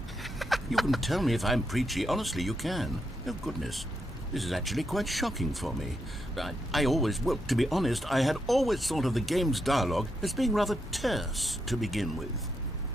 you can tell me if I'm preachy. Honestly, you can. Oh, goodness. This is actually quite shocking for me. I, I always, well, to be honest, I had always thought of the game's dialogue as being rather terse to begin with.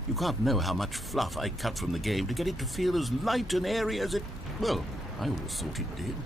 You can't know how much fluff I cut from the game to get it to feel as light and airy as it. Well, I always thought it did.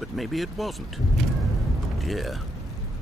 But maybe it wasn't. Oh Dear.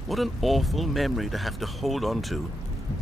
What an awful memory to have to hold on to.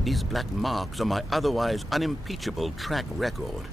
These black marks on my otherwise unimpeachable track record.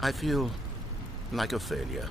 I feel like a failure.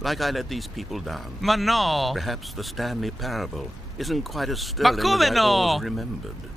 Like I let these people down. Ma no! Perhaps the Stanley Parable isn't quite as sterling come as I no? always remembered.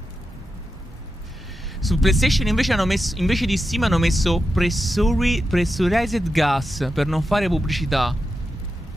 Su PlayStation invece, hanno messo, invece di Steam hanno messo pressuri, Pressurized Gas per non fare pubblicità.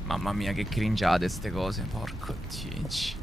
Mamma mia, che cringiate ste cose. Porco dio.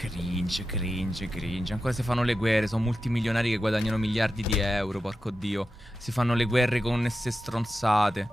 Cringe, cringe, cringe. Ancora si fanno le guerre. Sono multimilionari che guadagnano miliardi di euro. Porco dio. Si fanno le guerre con queste stronzate.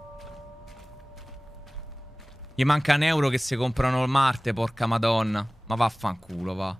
Gli manca un euro che si comprano Marte, porca madonna. Ma vaffanculo, va.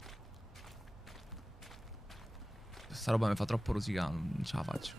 Questa roba mi fa troppo rosicare, non ce la faccio.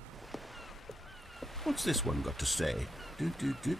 What's this one got to say? Do, do,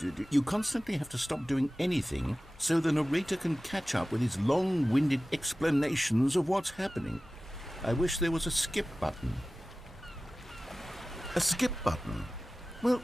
do. You constantly have to stop doing anything so the narrator can catch up with his long winded explanations of what's happening. I wish there was a skip button. A skip button? Well,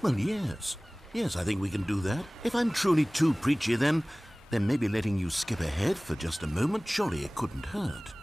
well, yes. Yes, I think we can do that. If I'm truly too preachy, then, then maybe letting you skip ahead for just a moment, surely it couldn't hurt.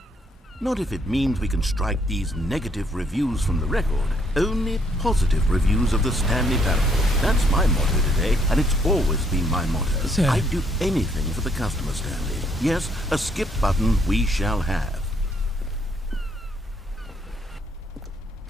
Not if it means we can strike these negative reviews from the record. Only positive reviews of the Stanley Parable. That's my motto today, and it's always been my motto. Sir. I'd do anything for the customer, Stanley. Yes, a skip button we shall have.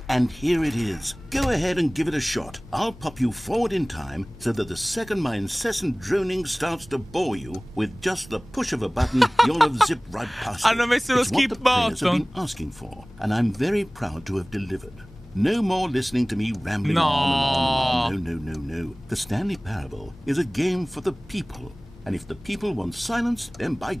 And here it is. Go ahead and give it a shot. I'll pop you forward in time so that the second my incessant droning starts to bore you, with just the push of a button, you'll have zipped right past Hanno it. messo lo It's what the players have been asking for, and I'm very proud to have delivered. No more listening to me rambling No. on and on and on. No, no, no, no. The Stanley Parable is a game for the people. And if the people want silence, then by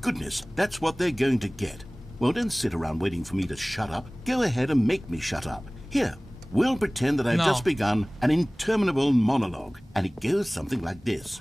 goodness, that's what they're going to get. Well, don't sit around waiting for me to shut up. Go ahead and make me shut up. Here, we'll pretend that I've No. just begun an interminable monologue, and it goes something like this.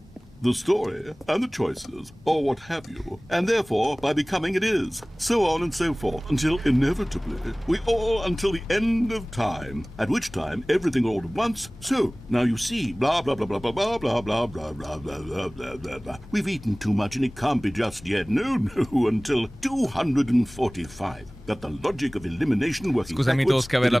The story and the choices, or what have you, and therefore by becoming it is, so on and so forth, until inevitably we all until the end of time, at which time everything all at once. So now you see, blah blah blah blah blah blah blah blah blah blah blah blah blah blah blah. We've eaten too much and it can't be just yet. No, no, until two hundred and forty-five. That the logic of elimination working Scusami, backwards, the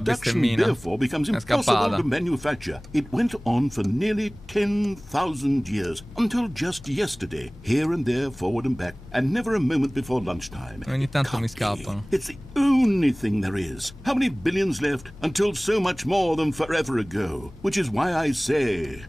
bestemmina. therefore becomes impossible to manufacture. It went on for nearly 10,000 years, until just yesterday, here and there, forward and back, and never a moment before lunchtime. Ogni tanto mi scappano. It's the only thing there is. How many billions left until so much more than forever ago? Which is why I say...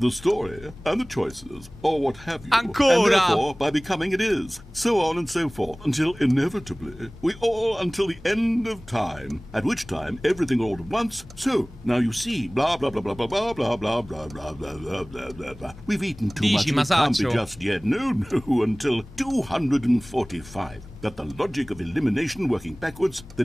The story and the choices, or what have you, Ancora! and therefore by becoming it is, so on and so forth, until inevitably we all until the end of time, at which time everything all at once. So now you see, blah blah blah blah blah blah blah blah blah blah blah blah blah blah blah. We've eaten too Dici, much. it can't be just yet. No, no, until two hundred and forty-five. That the logic of elimination working backwards, the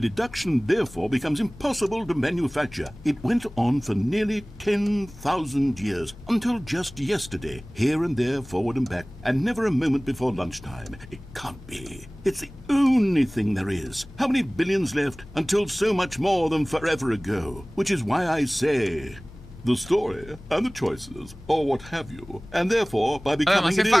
deduction therefore becomes impossible to manufacture. It went on for nearly 10,000 years, until just yesterday, here and there, forward and back, and never a moment before lunchtime. It can't be. It's the only thing there is. How many billions left until so much more than forever ago? Which is why I say... The story and the choices, or what have you, and therefore by ma becoming se it fa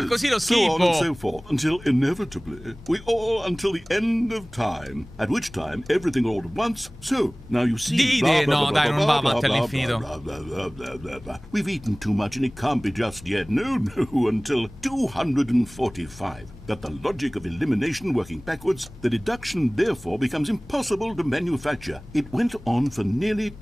is, così lo so on and schifo. so forth, until inevitably we all until the end of time, at which time everything all at once. So now you see. Blah, blah, no, blah, dai, non va avanti all'infinito. We've eaten too much and it can't be just yet. No, no, until 245. That the logic of elimination working backwards, the deduction therefore becomes impossible to manufacture. It went on for nearly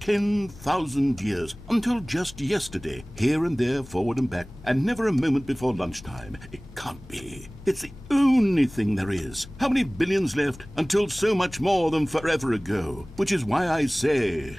10,000 years, until just yesterday, here and there, forward and back, and never a moment before lunchtime. It can't be. It's the only thing there is. How many billions left until so much more than forever ago? Which is why I say...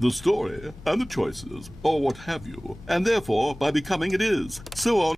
The story and the choices, or what have you, and therefore by becoming it is, so on.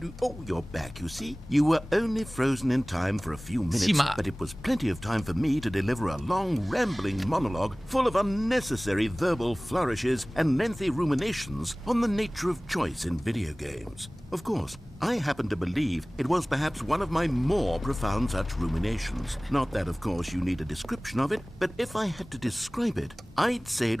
Oh, you're back, you see. You were only frozen in time for a few minutes, Sì, ma- but it was plenty of time for me to deliver a long, rambling monologue full of unnecessary verbal flourishes and lengthy ruminations on the nature of choice in video games. Of course, I happen to believe it was perhaps one of my more profound such ruminations. Not that, of course, you need a description of it, but if I had to describe it, I'd say it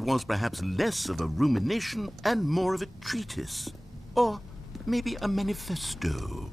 was perhaps less of a rumination and more of a treatise. Or maybe a manifesto.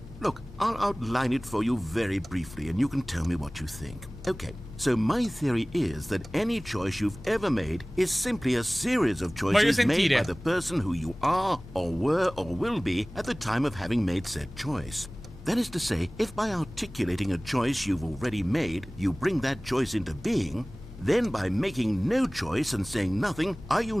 Look, I'll outline it for you very briefly and you can tell me what you think. Okay, so my theory is that any choice you've ever made is simply a series of choices made by the person who you are, or were, or will be at the time of having made said choice. That is to say, if by articulating a choice you've already made, you bring that choice into being, then by making no choice and saying nothing, are you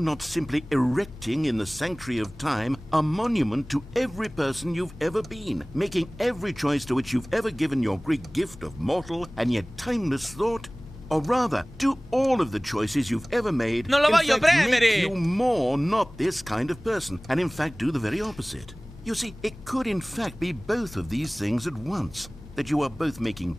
not simply erecting in the sanctuary of time a monument to every person you've ever been, making every choice to which you've ever given your great gift of mortal and yet timeless thought? Or rather, do all of the choices you've ever made in fact make you more not this kind of person, and in fact do the very opposite? You see, it could in fact be both of these things at once. That you are both making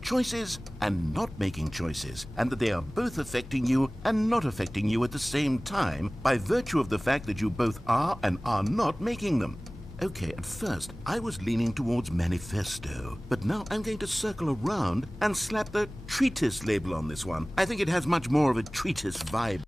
choices and not making choices, and that they are both affecting you and not affecting you at the same time by virtue of the fact that you both are and are not making them. Okay, at first I was leaning towards manifesto, but now I'm going to circle around and slap the treatise label on this one. I think it has much more of a treatise vibe.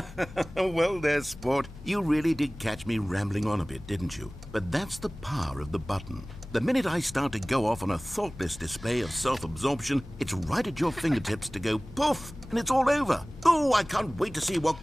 well, there, sport. You really did catch me rambling on a bit, didn't you? But that's the power of the button. The minute I start to go off on a thoughtless display of self absorption, it's right at your fingertips to go poof, and it's all over. Oh, I can't wait to see what.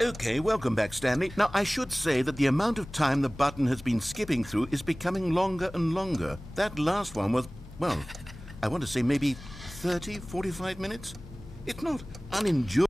Okay, welcome back, Stanley. Now, I should say that the amount of time the button has been skipping through is becoming longer and longer. That last one was, well, I want to say maybe 30, 45 minutes? It's not unendurable.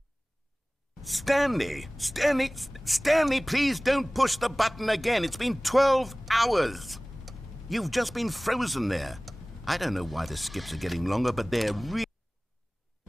Stanley! Stanley! Stanley, please don't push the button again. It's been 12 hours. You've just been frozen there. I don't know why the skips are getting longer, but they're really.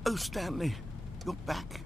Oh, Stanley, you're back.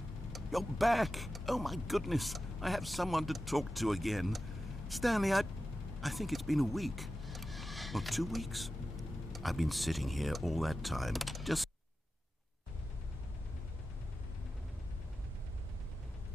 You're back. Oh, my goodness. I have someone to talk to again. Stanley, I. I think it's been a week. Or two weeks. I've been sitting here all that time, just.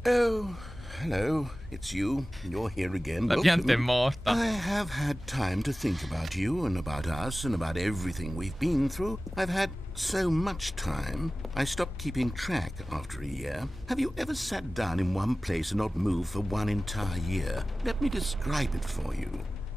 Oh, hello. It's you. You're here again. La pianta è Welcome. morta. I have had time to think about you and about us and about everything we've been through. I've had so much time, I stopped keeping track after a year. Have you ever sat down in one place and not moved for one entire year? Let me describe it for you.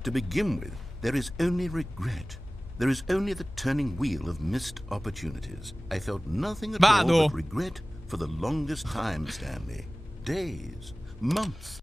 To begin with, there is only regret. There is only the turning wheel of missed opportunities. I felt nothing at all but regret for the longest time, Stanley. Days, months,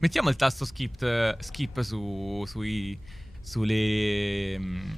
Mettiamo il tasto skip, eh, skip su, sui, sulle mm,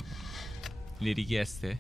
le richieste.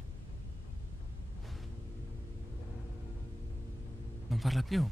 Non parla più.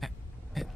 Eh, eh.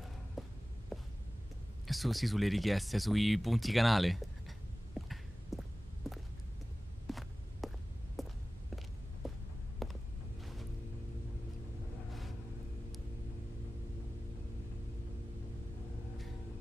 Su, sì, sulle richieste, sui punti canale.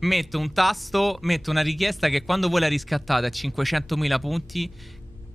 Metto un tasto, metto una richiesta che quando voi la riscattate a 500.000 punti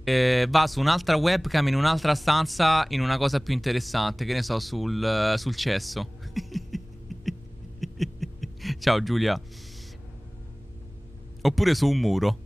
eh, va su un'altra webcam in un'altra stanza in una cosa più interessante, che ne so, sul, eh, sul cesso. Ciao Giulia. Oppure su un muro.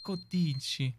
Codici.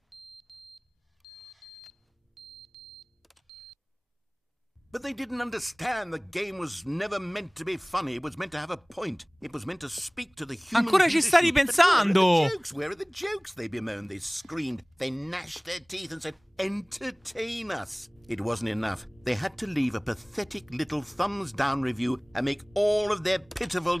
But they didn't understand the game was never meant to be funny. It was meant to have a point. It was meant to speak to the human Ancora ci sta. But where are the jokes? Where are the jokes? They bemoaned. They screamed. They gnashed their teeth and said, "Entertain us." It wasn't enough. They had to leave a pathetic little thumbs down review and make all of their pitiful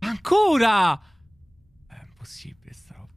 Ancora! È impossibile sta roba.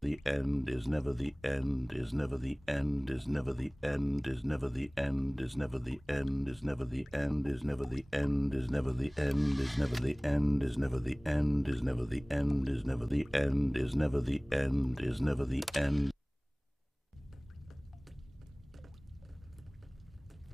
The end is never the end, is never the end, is never the end, is never the end, is never the end, is never the end, is never the end, is never the end, is never the end, is never the end, is never the end, is never the end, is never the end, is never the end.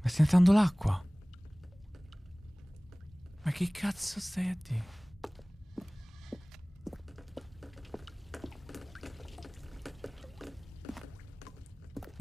Ma stai entrando l'acqua? Ma che cazzo stai a dire?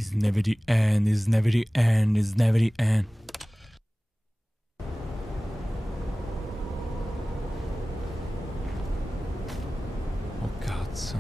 It's never the end, it's never the end, it's never the end. Oh cazzo.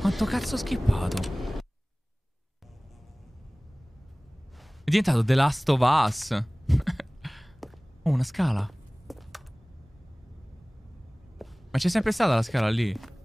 Quanto cazzo ho skippato? È diventato The Last of Us. oh, una scala. Ma c'è sempre stata la scala lì.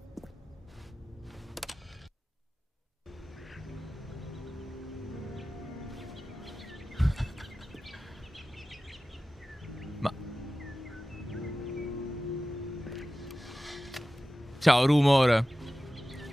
Ciao, Rumor.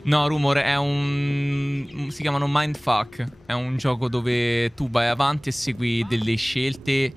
No, Rumor è un... si chiamano Mindfuck. È un gioco dove tu vai avanti e segui delle scelte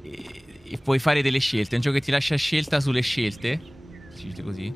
e, e puoi fare delle scelte. È un gioco che ti lascia scelta sulle scelte. Si dice così.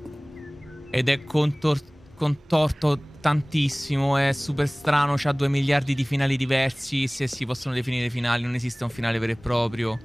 Ed è contor- contorto tantissimo, è super strano, c'ha due miliardi di finali diversi, se si possono definire finali, non esiste un finale vero e proprio.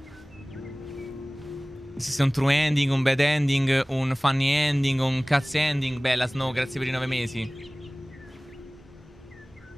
Esiste un true ending, un bad ending, un funny ending, un cazzo ending. Bella Snow, grazie per i nove mesi.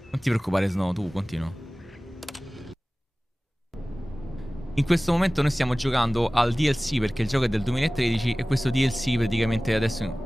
Non ti preoccupare Snow, tu continua. In questo momento noi stiamo giocando al DLC perché il gioco è del 2013 e questo DLC praticamente adesso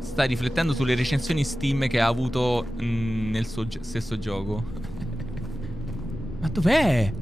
sta riflettendo sulle recensioni Steam che ha avuto mh, nel suo stesso gioco. Ma dov'è?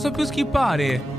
Posso più skippare.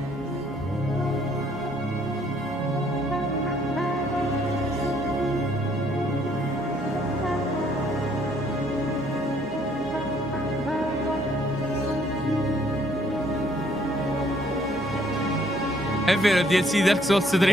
È vero, DLC di Dark Souls 3.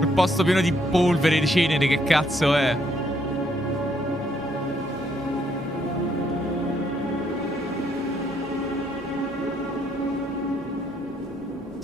Il posto pieno di polvere, di cenere, che cazzo è?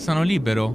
Sono libero.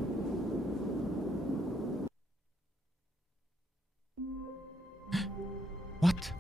What?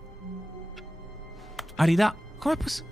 Arida, come posso...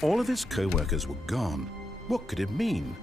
All of his co workers were gone. What could it mean?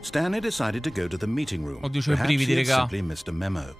Stanley decided to go to the meeting room. Oddio, c'ho i brividi, raga. simply missed a memo.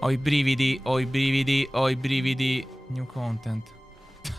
Ho i brividi, ho i brividi, ho i brividi. New content.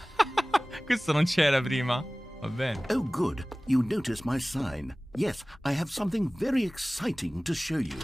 Questo non c'era prima. Bene. Oh, good. You noticed my sign. Yes, I have something very exciting to show you.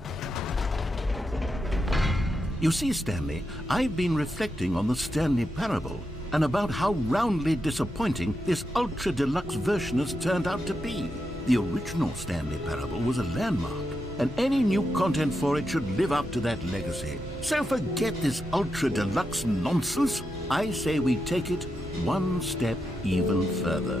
You see, Stanley, I've been reflecting on the Stanley Parable and about how roundly disappointing this ultra deluxe version has turned out to be. The original Stanley Parable was a landmark, and any new content for it should live up to that legacy. So forget this ultra deluxe nonsense. I say we take it one step even further.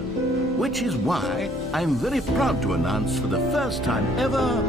Which is why I'm very proud to announce for the first time ever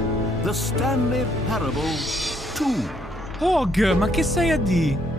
the Stanley Parable 2. Hog, ma che stai a di?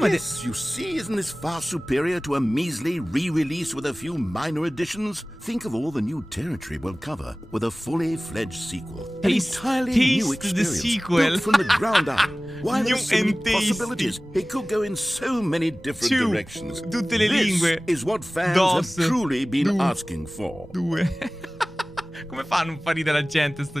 De- Yes, you see, isn't this far superior to a measly re-release with a few minor additions? Think of all the new territory we'll cover with a fully fledged sequel. An Taste- entirely taste new the experience, sequel. built from the ground up. Why New so many possibilities? It could go in so many different Two. directions. Tutte le this is what fans Dos. have truly been Du. asking for. Due. Come fa a non far ridere la gente sto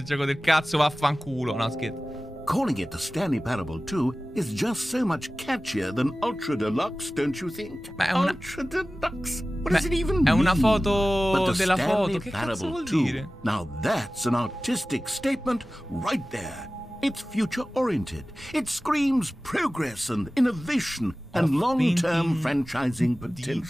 gioco del cazzo? Vaffanculo. No, scherzo. Calling it the Stanley Parable 2 is just so much catchier than Ultra Deluxe, don't you think? Ma è una- Ultra Deluxe? What Beh, does it even è una mean? foto But the della Stanley foto. Che cazzo Parable vuol 2, dire? Now that's an artistic statement right there. It's future oriented. It screams progress and innovation and long term franchising potential.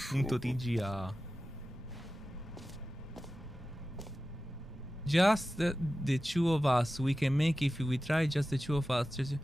Just the, two of us. We can make if we try. Just the two of us. Just,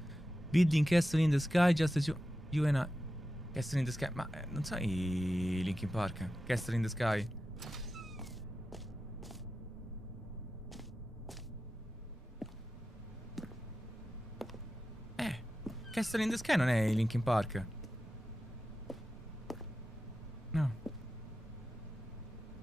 building castle in the sky. Just the two. You and I. Castle in the sky. Ma eh, non sai Linkin Park? Castle in the sky. Eh. Castle in the sky non è Linkin Park. No.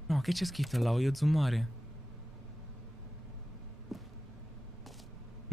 No, che c'è scritto là? Voglio zoomare.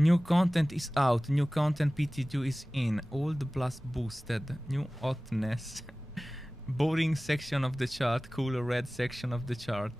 New content is out. New content PT2 is in. Old plus boosted. New hotness. Boring section of the chart. Cool red section of the chart.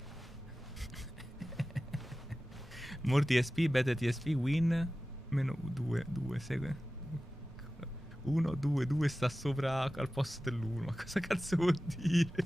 More TSP, better TSP, win. Meno 2, 2, segue. 1, 2, 2 sta sopra al posto dell'1. Ma cosa cazzo vuol dire?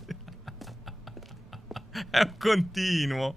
È un continuo.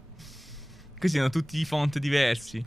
Questi sono tutti i font diversi.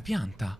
Pianta.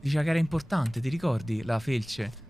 Diceva che era importante, ti ricordi? La felce.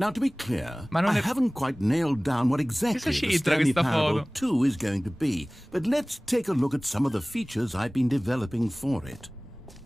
Now, to be clear, Ma non I è- haven't quite nailed down what exactly the Stanley Parable foto? 2 is going to be, but let's take a look at some of the features I've been developing for it.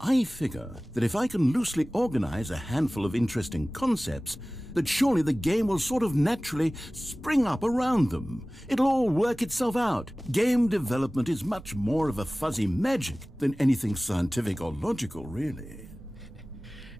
I figure that if I can loosely organize a handful of interesting concepts, that surely the game will sort of naturally spring up around them. It'll all work itself out. Game development is much more of a fuzzy magic than anything scientific or logical, really.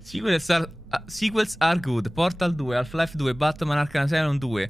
Sequels are, uh, sequels are good. Portal 2, Half-Life 2, Batman Arkham Asylum 2,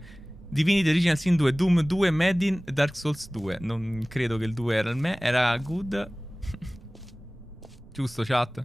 Divinity Original Sin 2, Doom 2, Madden, Dark Souls 2. Non credo che il 2 era il me, era good. Giusto, chat?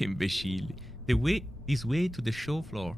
Che imbecilli. The way is way to the show floor.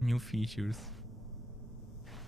New features.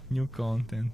New content.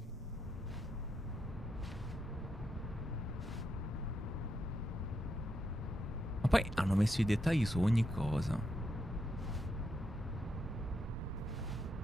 Ma poi hanno messo i dettagli su ogni cosa.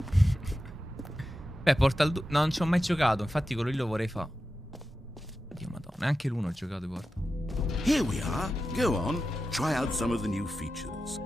Beh, Portal 2... No, non ci ho mai giocato. Infatti quello lì lo vorrei fare. Dio madonna, anche l'uno ho giocato Portal. Here we are. Go on, try out some of the new features.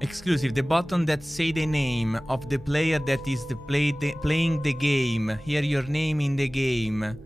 Exclusive, the button that say the name of the player that is the play the- playing the game. Hear your name in the game.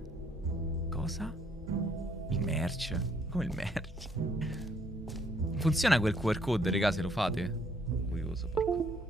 Cosa? Il merch. Come il merch? Funziona quel QR code, raga, se lo fate? Curioso, porco.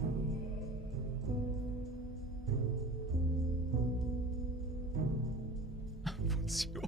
Funziona.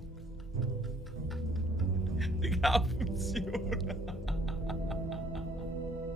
Raga, funziona.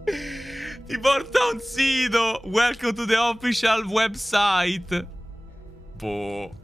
Ti porta un sito. Welcome to the official website. Boh.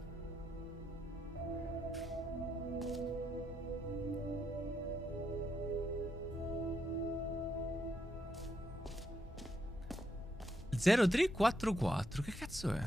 ...0344, che cazzo è?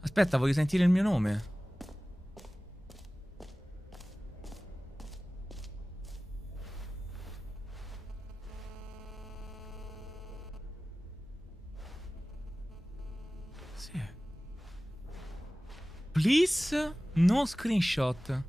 Aspetta, voglio sentire il mio nome. Please, no screenshot.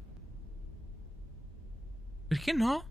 Perché no?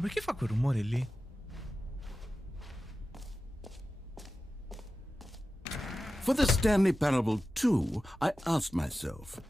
Perché fa quel rumore lì? For the Stanley Parable 2, I asked myself,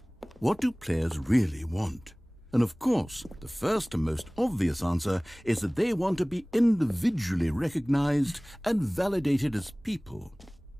what do players really want? And of course, the first and most obvious answer is that they want to be individually recognized and validated as people.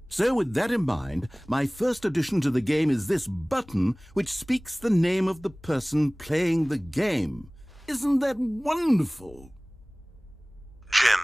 So, with that in mind, my first addition to the game is this button which speaks the name of the person playing the game. Isn't that wonderful? Jim.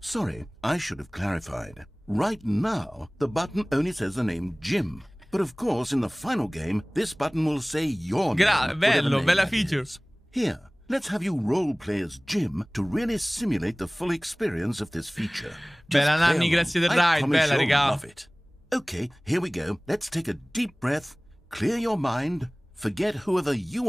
Sorry, I should have clarified. Right now, the button only says the name Jim. But of course, in the final game, this button will say your Gra- name. whatever bello, name bella that feature. Here, let's have you role play as Jim to really simulate the full experience of this feature. Just Bella, Nanni, grazie del ride, bella, love it. Okay, here we go. Let's take a deep breath, clear your mind, forget whoever you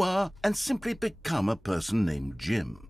are, and simply become a person named Jim.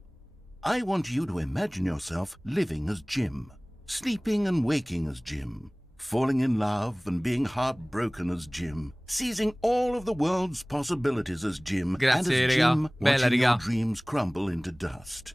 I want you to imagine yourself living as Jim, sleeping and waking as Jim, falling in love and being heartbroken as Jim, seizing all of the world's possibilities as Jim, and as raga. Jim Bella, watching your dreams crumble into dust.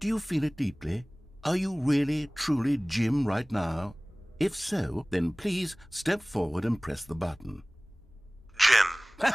Do you feel it deeply? Are you really, truly Jim right now? If so, then please step forward and press the button. Jim.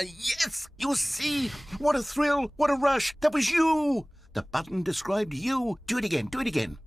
yes, you see? What a thrill, what a rush. That was you. The button described you. Do it again, do it again.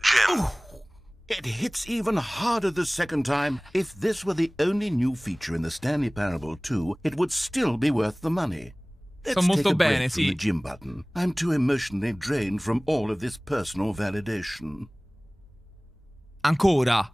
Jim. It hits even harder the second time. If this were the only new feature in the Stanley Parable 2, it would still be worth the money. Let's Sto molto take a break bene, from sì. the Jim button. I'm too emotionally drained from all of this personal validation. Ancora.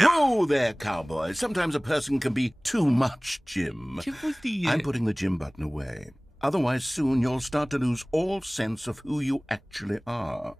Whoa there, cowboy. Sometimes a person can be too much, Jim. Che vuol dire? I'm putting the Jim button away. Otherwise, soon you'll start to lose all sense of who you actually are.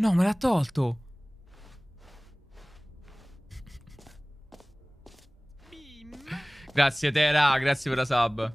No, me l'ha tolto. grazie Tera, grazie per la sub.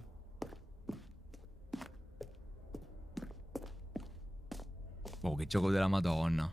Oh, che gioco della madonna.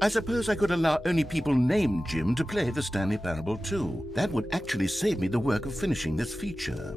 I suppose I could allow only people named Jim to play the Stanley Parable 2. That would actually save me the work of finishing this feature.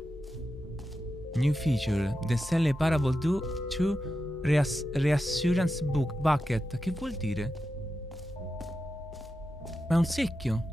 New feature, the Stanley Parable 2 Reass- Reassurance Book Bucket. Che vuol dire? Ma è un secchio.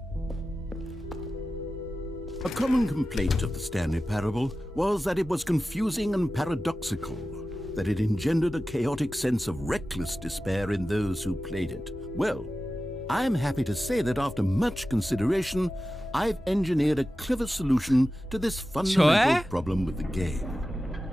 A common complaint of the Stanley Parable was that it was confusing and paradoxical, that it engendered a chaotic sense of reckless despair in those who played it. Well, I am happy to say that after much consideration, I've engineered a clever solution to this fundamental Cioè? problem with the game.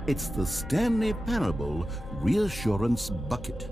It's the Stanley Parable Reassurance Bucket.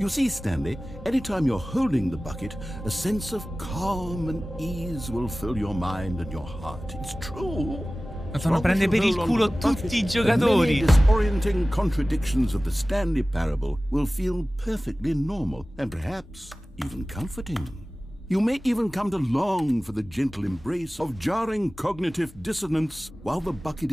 You see, Stanley, anytime you're holding the bucket, a sense of calm and ease will fill your mind and your heart. It's true. Mi fanno prendere per il culo tutti i giocatori. The disorienting contradictions of the Stanley Parable will feel perfectly normal and perhaps even comforting. You may even come to long for the gentle embrace of jarring cognitive dissonance while the bucket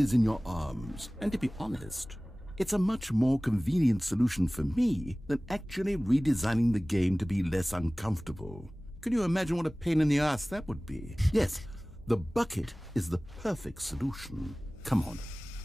is in your arms. And to be honest, it's a much more convenient solution for me than actually redesigning the game to be less uncomfortable. Can you imagine what a pain in the ass that would be? Yes, the bucket is the perfect solution. Come on,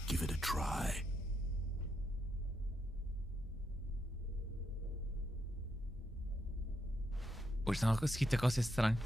give it a try. Ci sono scritte cose strane.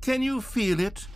Can you feel it?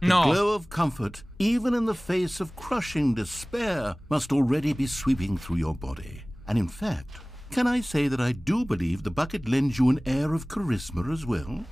The glow of comfort, even in the face of crushing despair, must already be sweeping through your body. And in fact, can I say that I do believe the bucket lends you an air of charisma as well?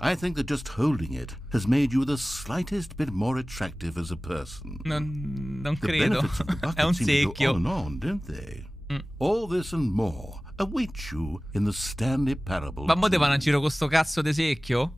I think that just holding it has made you the slightest bit more attractive as a person. Non, non The credo. benefits of the bucket seem to go on and on, don't they? All this and more await you in the Stanley Parable. Ma mo te 2. vanno a giro con sto cazzo di secchio?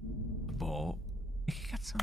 Boh. E che cazzo?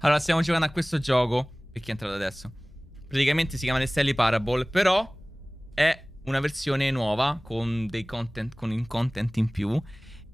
allora, stiamo giocando a questo gioco. Per chi è entrato adesso. Praticamente si chiama The Stanley Parable. Però è una versione nuova con dei content, con un content in più.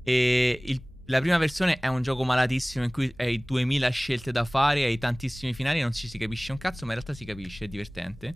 E il- la prima versione è un gioco malatissimo in cui hai 2000 scelte da fare, hai tantissimi finali, non ci si capisce un cazzo, ma in realtà si capisce, è divertente.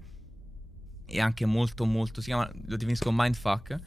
E anche molto molto, si chiama, lo definisco mindfuck.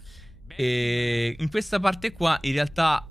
E in questa parte qua in realtà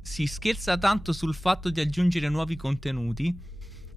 si scherza tanto sul fatto di aggiungere nuovi contenuti.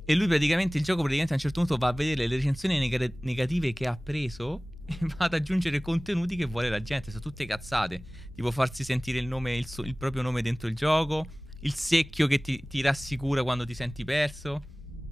E lui praticamente, il gioco praticamente a un certo punto va a vedere le recensioni nega- negative che ha preso e va ad aggiungere contenuti che vuole la gente. Sono tutte cazzate. Tipo farsi sentire il nome, il, suo- il proprio nome dentro il gioco. Il secchio che ti, ti rassicura quando ti senti perso.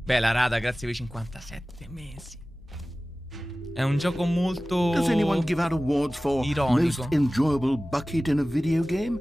Beh, la rada, grazie per i 57 mesi. È un gioco molto. Does anyone give out awards for ironico. most enjoyable bucket in a video game?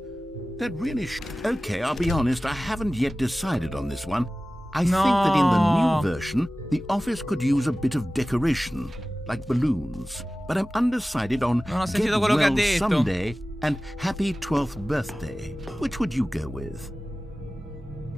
That really sh- Okay, I'll be honest, I haven't yet decided on this one. I think that in the No. new version, the office could use a bit of decoration, like balloons. But I'm undecided on Non ho Get sentito quello che ha Well detto. Someday and Happy 12th Birthday. Which would you go with?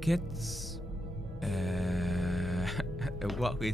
Gets. Eh, è uguale.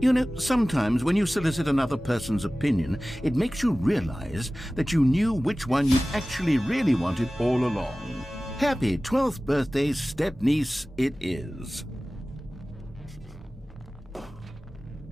You know, sometimes when you solicit another person's opinion, it makes you realize that you knew which one you actually really wanted all along. Happy 12th birthday, step niece, it is.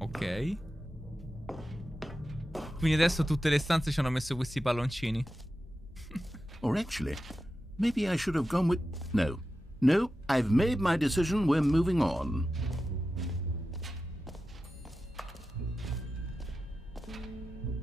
Ok. Quindi adesso tutte le stanze ci hanno messo questi palloncini. Or actually, maybe I should have gone with. No. No, I've made my decision. We're moving on.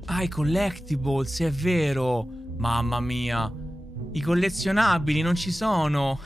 Ah, i collectibles, è vero. Mamma mia. I collezionabili non ci sono.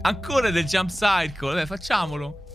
Ancora del jump cycle. Vabbè, facciamolo.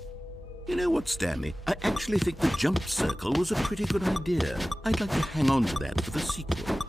You know what, Stanley? I actually think the jump circle was a pretty good idea. I'd like to hang on to that for the sequel.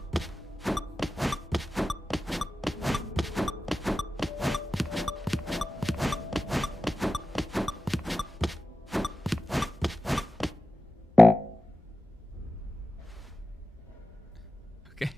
Ok.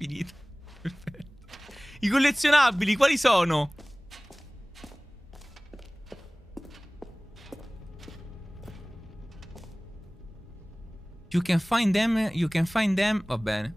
I collezionabili, quali sono? You can find them, you can find them. Va bene.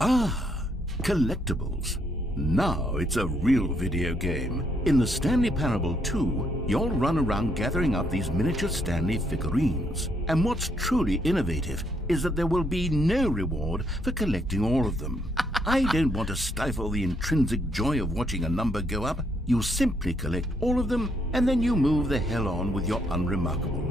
Ah, collectibles. Now it's a real video game. In the Stanley Parable 2, you'll run around gathering up these miniature Stanley figurines. And what's truly innovative is that there will be no reward for collecting all of them. I don't want to stifle the intrinsic joy of watching a number go up. You simply collect all of them, and then you move the hell on with your unremarkable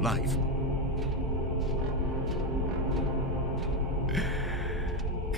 life.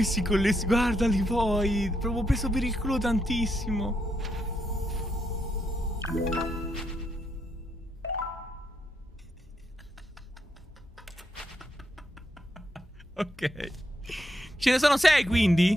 Che si colles... Guardali poi! Proprio preso per il culo tantissimo. ok. Ce ne sono sei quindi?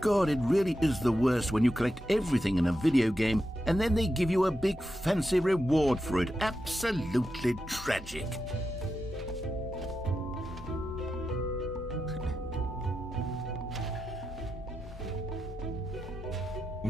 God, it really is the worst when you collect everything in a video game and then they give you a big fancy reward for it. Absolutely tragic.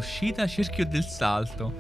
Uscita cerchio del salto.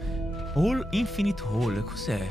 Hall Infinite Hall, cos'è?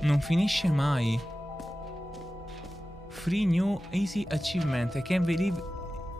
Non finisce mai. Free new easy achievement. I can't believe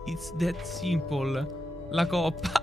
it's that simple. La coppa.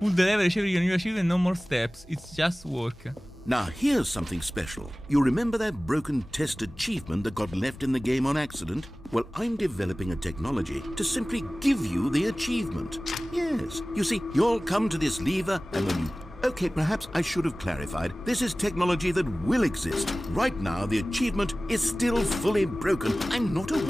Full deliver ricevere your new achievement, no more steps. It's just work. Now, here's something special. You remember that broken test achievement that got left in the game on accident? Well, I'm developing a technology to simply give you the achievement. Yes. You see, you'll come to this lever, and when you. Okay, perhaps I should have clarified. This is technology that will exist. Right now, the achievement is still fully broken. I'm not a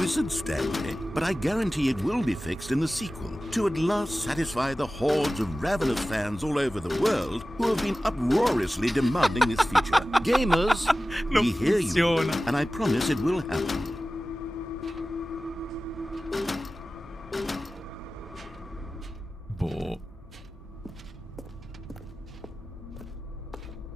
wizard, Stanley, but I guarantee it will be fixed in the sequel to at last satisfy the hordes of ravenous fans all over the world who have been uproariously demanding this feature. Gamers, Non we hear you, and I promise it will happen.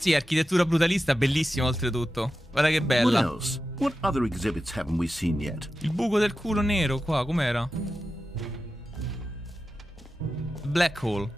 Sì, architettura brutalista, bellissima oltretutto. Guarda che bella. else? What other exhibits haven't we seen yet? Il buco del culo nero qua, com'era? Black hole.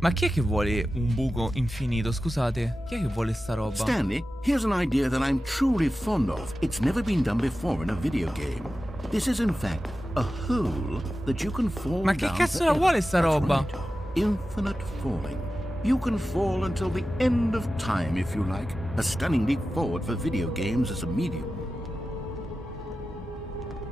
Ma chi è che vuole un buco infinito? Scusate, chi è che vuole sta roba? Stanley, here's an idea that I'm truly fond of. It's never been done before in a video game. This is, in fact, a hole that you can fall Ma che down cazzo la vuole sta roba? Infinite falling. You can fall until the end of time, if you like. A stunning leap forward for video games as a medium.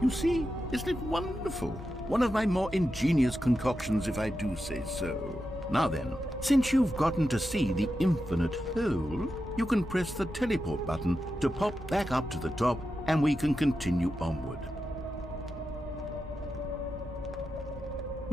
You see, isn't it wonderful? One of my more ingenious concoctions, if I do say so. Now then, since you've gotten to see the infinite hole, you can press the teleport button to pop back up to the top, and we can continue onward.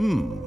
Hmm.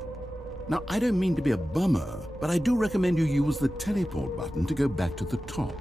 Now, I don't mean to be a bummer, but I do recommend you use the teleport button to go back to the top.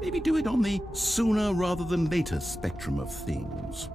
Maybe do it on the sooner rather than later spectrum of things.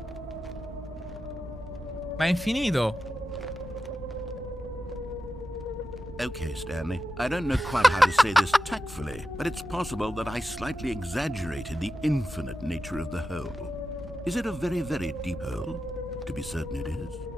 Ma è infinito. Okay, Stanley. I don't know quite how to say this tactfully, but it's possible that I slightly exaggerated the infinite nature of the hole. Is it a very, very deep hole? To be certain it is.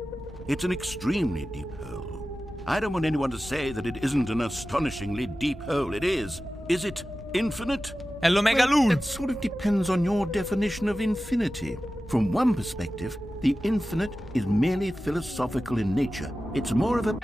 It's an extremely deep hole. I don't want anyone to say that it isn't an astonishingly deep hole. It is. Is it infinite? È l'Omega Well, Loon. that sort of depends on your definition of infinity. From one perspective, the infinite is merely philosophical in nature. It's more of a.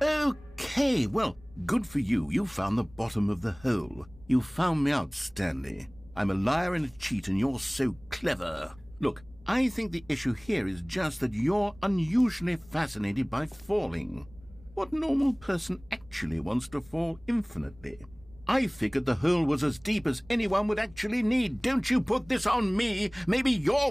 Okay, well, good for you. You found the bottom of the hole. You found me out, Stanley. I'm a liar and a cheat, and you're so clever. Look, I think the issue here is just that you're unusually fascinated by falling. What normal person actually wants to fall infinitely? I figured the hole was as deep as anyone would actually need. Don't you put this on me. Maybe you're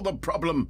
the problem.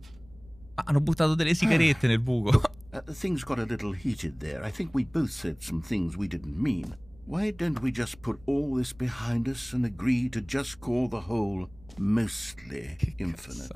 Hanno buttato delle sigarette nel buco. Uh, things got a little heated there. I think we both said some things we didn't mean. Why don't we just put all this behind us and agree to just call the hole mostly infinite?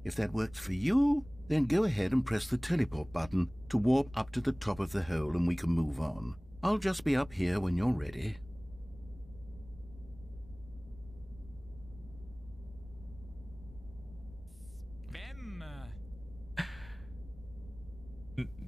Cazzata. If that works for you, then go ahead and press the teleport button to warp up to the top of the hole and we can move on. I'll just be up here when you're ready. Bam.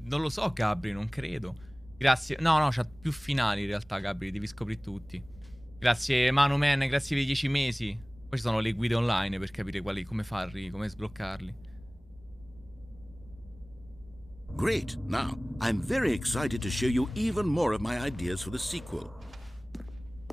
Non lo so, Gabri, non credo. Grazie. No, no, c'ha più finali in realtà, Gabri, devi scoprire tutti. Grazie Manu Man, grazie per i 10 mesi. Poi ci sono le guide online per capire quali, come farli, come sbloccarli. Great. Now, I'm very excited to show you even more of my ideas for the sequel.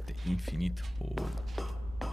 The Infinite Hole.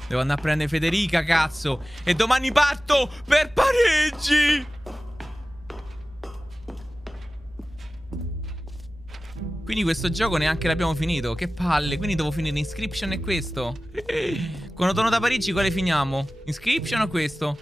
Devo andare a prendere Federica, cazzo. E domani parto per pareggi. Quindi questo gioco neanche l'abbiamo finito. Che palle. Quindi devo finire Inscription e questo. Quando torno da Parigi, quale finiamo? Inscription o questo?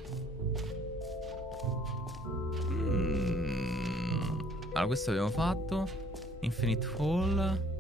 Mm. Allora, questo abbiamo fatto. Infinite Hall.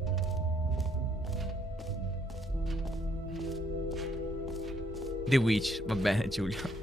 The Witch, va bene Giulio.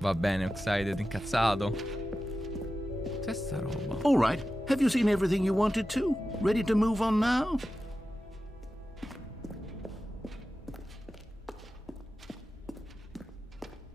Va bene, Excited, incazzato. All right. Have you seen everything you wanted to? Ready to move on now?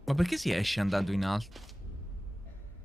Ma perché si esce andando in alto?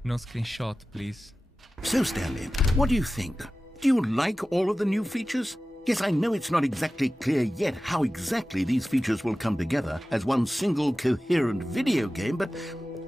No screenshot, please. So, Stanley, what do you think? Do you like all of the new features? Yes, I know it's not exactly clear yet how exactly these features will come together as one single coherent video game, but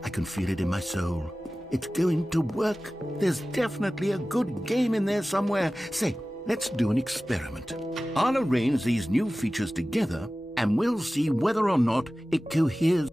I can feel it in my soul. It's going to work. There's definitely a good game in there somewhere. Say, let's do an experiment. I'll arrange these new features together, and we'll see whether or not it coheres.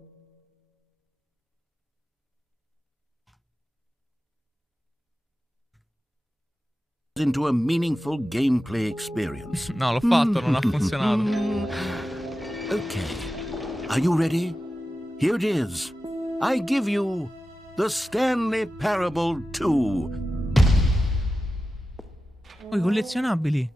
into a meaningful gameplay experience. No, l'ho fatto, non ha hmm. funzionato. Okay. Are you ready? Here it is. I give you the Stanley Parable 2. Oh, i collezionabili.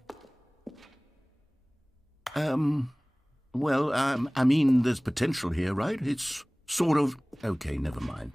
Um, well, um, I mean, there's potential here, right? It's sort of. Okay, never mind.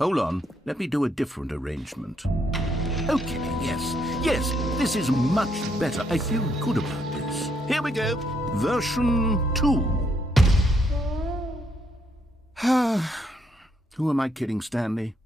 Hold on. Let me do a different arrangement. Okay, yes. Yes, this is much better. I feel good about this. Here we go. Version 2. Who am I kidding, Stanley?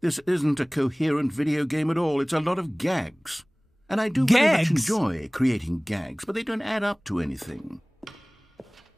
This isn't a coherent video game at all. It's a lot of gags. And I do very much enjoy creating gags, but they don't add up to anything.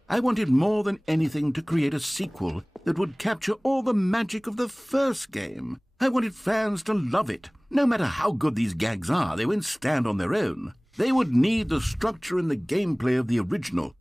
I wanted more than anything to create a sequel that would capture all the magic of the first game. I wanted fans to love it. No matter how good these gags are, they won't stand on their own. They would need the structure and the gameplay of the original.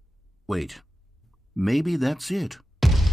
Wait, maybe that's it.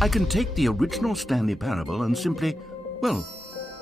I can take the original Stanley Parable and simply, well,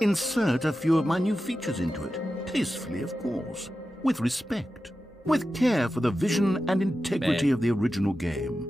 insert a few of my new features into it. Tastefully, of course. With respect. With care for the vision and integrity Beh. of the original game.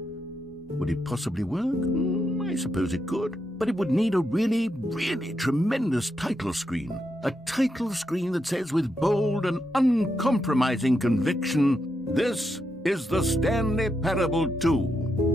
Would it possibly work? Hmm, I suppose it could. But it would need a really, really tremendous title screen. A title screen that says with bold and uncompromising conviction, This is the Stanley Parable 2.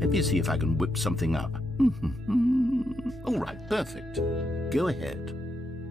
Let me see if I can whip something up. All right, perfect. Go ahead.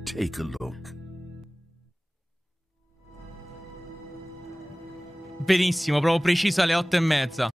Take a look. Benissimo, proprio preciso alle otto e mezza.